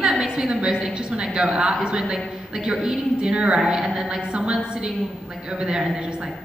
that makes me the most anxious when I go out is when like like you're eating dinner right, and then like someone's sitting like over there and they're just like,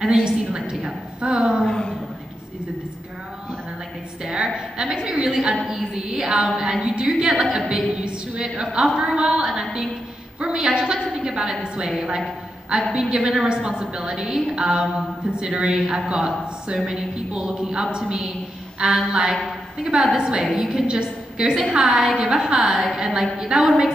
and then you see them like take out the phone, like is, is it this girl? Like they stare. That makes me really uneasy, um, and you do get like a bit used to it after a while. And I think for me, I just like to think about it this way, like. I've been given a responsibility, um, considering I've got so many people looking up to me, and like, think about it this way, you can just go say hi, give a hug, and like, that would make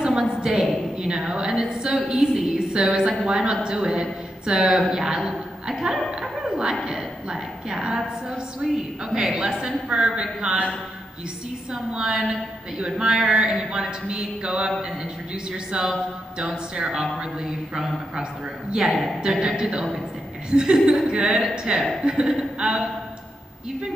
someone's day, you know, and it's so easy, so it's like, why not do it? So yeah, I, I kind of, I really like it, like, yeah. That's so sweet. Okay, lesson for VidCon. You see someone that you admire and you wanted to meet, go up and introduce yourself. Don't stare awkwardly from across the room. Yeah, yeah, don't, Okay. don't do the open stare. Good tip. Um, you've been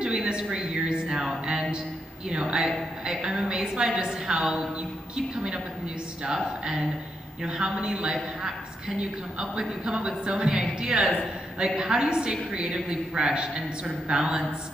doing this for years now, and you know, I, I, I'm amazed by just how you keep coming up with new stuff and, you know, how many life hacks can you come up with? You come up with so many ideas. Like, how do you stay creatively fresh and sort of balance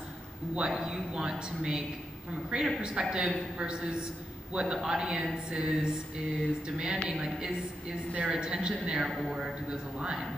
what you want to make from a creative perspective versus what the audience is is demanding? Like, is is there a tension there, or do those align?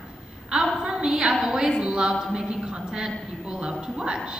Um, for me, I've always loved making content people love to watch.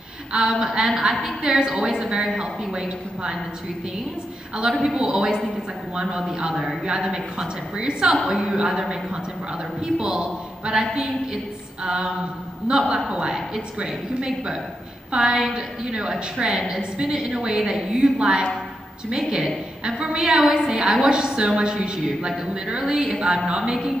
Um, and I think there's always a very healthy way to combine the two things. A lot of people always think it's like one or the other. You either make content for yourself or you either make content for other people. But I think it's um, not black or white. It's great. You can make both. Find, you know, a trend and spin it in a way that you like to make it. And for me, I always say I watch so much YouTube. Like literally, if I'm not making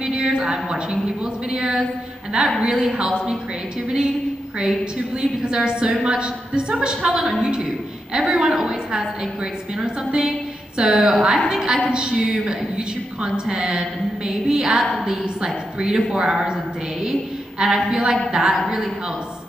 videos, I'm watching people's videos, and that really helps me creativity creatively because there's so much there's so much talent on YouTube. Everyone always has a great spin on something. So I think I consume YouTube content maybe at least like three to four hours a day, and I feel like that really helps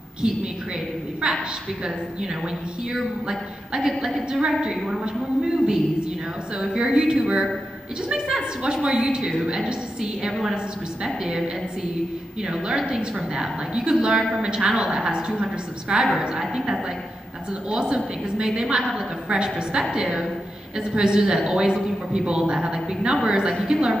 keep me creatively fresh because you know when you hear like like a like a director you want to watch more movies you know so if you're a youtuber it just makes sense to watch more youtube and just to see everyone else's perspective and see you know learn things from them like you could learn from a channel that has 200 subscribers. I think that's like that's an awesome thing because they might have like a fresh perspective as opposed to like always looking for people that have like big numbers. Like you can learn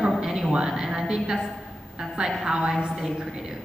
from anyone. And i think that's that's like how i stay creative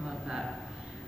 I love that.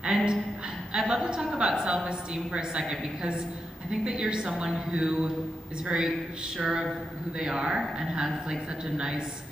And I'd love to talk about self-esteem for a second because think that you're someone who is very sure of who they are and has like such a nice,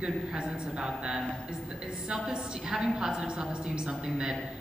good presence about them. Is, is self-esteem, having positive self-esteem something that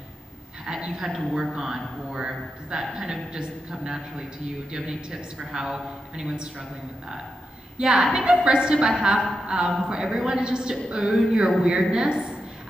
ha- you've had to work on or does that kind of just come naturally to you? Do you have any tips for how, if anyone's struggling with that? Yeah, I think the first tip I have um, for everyone is just to own your weirdness.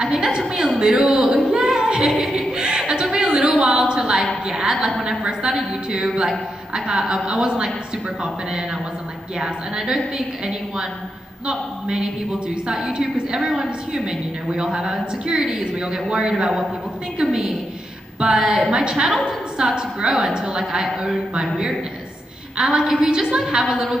I think that took me a little, yay! that took me a little while to like get. Like when I first started YouTube, like I got, um, I wasn't like super confident. I wasn't like yes, and I don't think anyone, not many people do start YouTube because everyone is human. You know, we all have our insecurities. We all get worried about what people think of me. But my channel didn't start to grow until like I owned my weirdness. And like if you just like have a little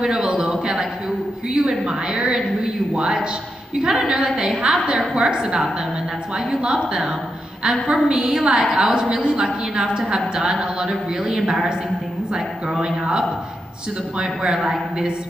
bit of a look at like who who you admire and who you watch, you kind of know that they have their quirks about them and that's why you love them. And for me, like I was really lucky enough to have done a lot of really embarrassing things like growing up to the point where like this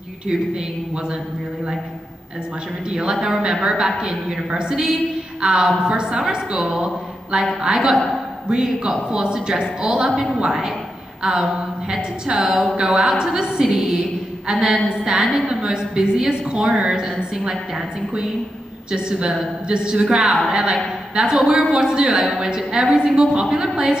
YouTube thing wasn't really like as much of a deal. Like I remember back in university, um, for summer school, like I got, we got forced to dress all up in white, um, head to toe, go out to the city, and then stand in the most busiest corners and sing like Dancing Queen just to the just to the crowd. And like that's what we were forced to do. Like we went to every single popular place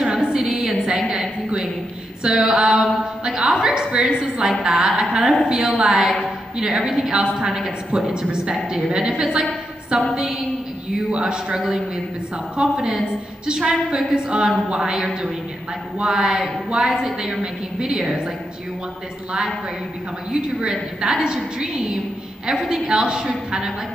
around the city and sang Dancing Queen. So um, like after experiences like that, I kind of feel like you know everything else kind of gets put into perspective. And if it's like something you are struggling with with self-confidence, just try and focus on why you're doing it. Like why why is it that you're making videos? Like do you want this life where you become a YouTuber? And if that is your dream, everything else should kind of like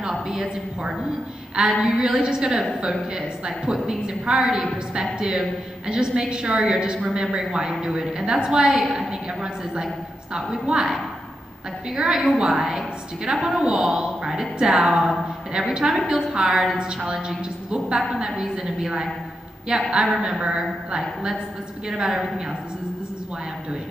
not be as important. And you really just gotta focus, like put things in priority, perspective, and just make sure you're just remembering why you do it. And that's why I think everyone says like start with why. Like figure out your why, stick it up on a wall, write it down, and every time it feels hard, it's challenging, just look back on that reason and be like, yeah, I remember. Like let's let's forget about everything else. This is this is why I'm doing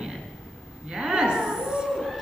it. Yes,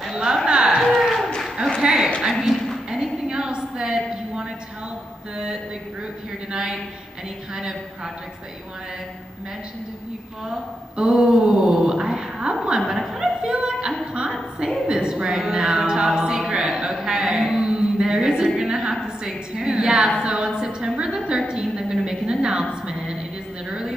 I love that. Okay, I mean, anything else that you want to tell the, the group here tonight? Any kind of projects that you want to mention to people? Oh, I have one, but I kind of feel like I can't say this right Ooh, now. Top secret. Okay. Mm, there You're gonna have to stay tuned. Yeah, so on September the 13th, I'm going to make an announcement. It is literally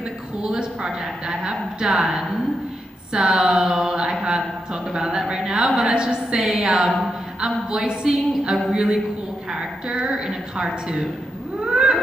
the coolest project I have done. So I can't talk about that right now, but let's just say um, I'm voicing a really cool character in a cartoon.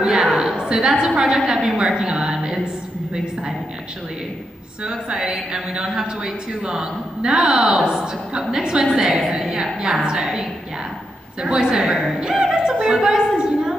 Yeah, so that's a project I've been working on. It's really exciting, actually. So exciting, and we don't have to wait too long. No, Just- co- next Wednesday. Wednesday, yeah, yeah, Wednesday. I think, yeah. So Perfect. voiceover. Yeah, I got some weird voices, you know.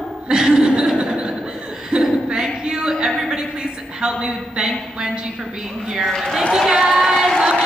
Thank you, everybody. Please help me thank Wengie for being here. Thank you guys.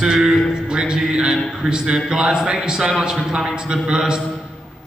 To Wengie and Kristen. Guys, thank you so much for coming to the first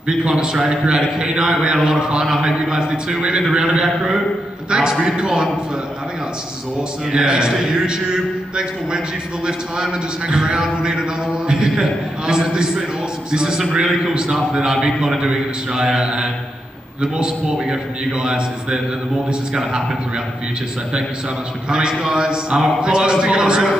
VidCon Australia Creator Keynote. We had a lot of fun. I hope you guys did too. We've been the Roundabout crew. Thanks, VidCon, for having us. This is awesome. Yeah. Thanks to YouTube. Thanks for Wengie for the lift home and just hang around. We'll need another one. Um, this, has been awesome. This is some really cool stuff that uh, VidCon are doing in Australia, and the more support we get from you guys, is the, the more this is going to happen throughout the future. So thank you so much for coming, Thanks, guys. Um, Thanks follow, follow us on.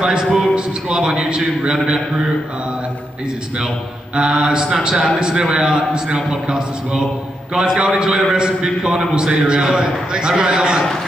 Facebook, subscribe on YouTube, Roundabout Crew, uh, easy to spell. Uh, Snapchat, listen to our listen to our podcast as well. Guys, go and enjoy the rest of VidCon, and we'll see you around. Enjoy. Thanks, Have a great guys. night.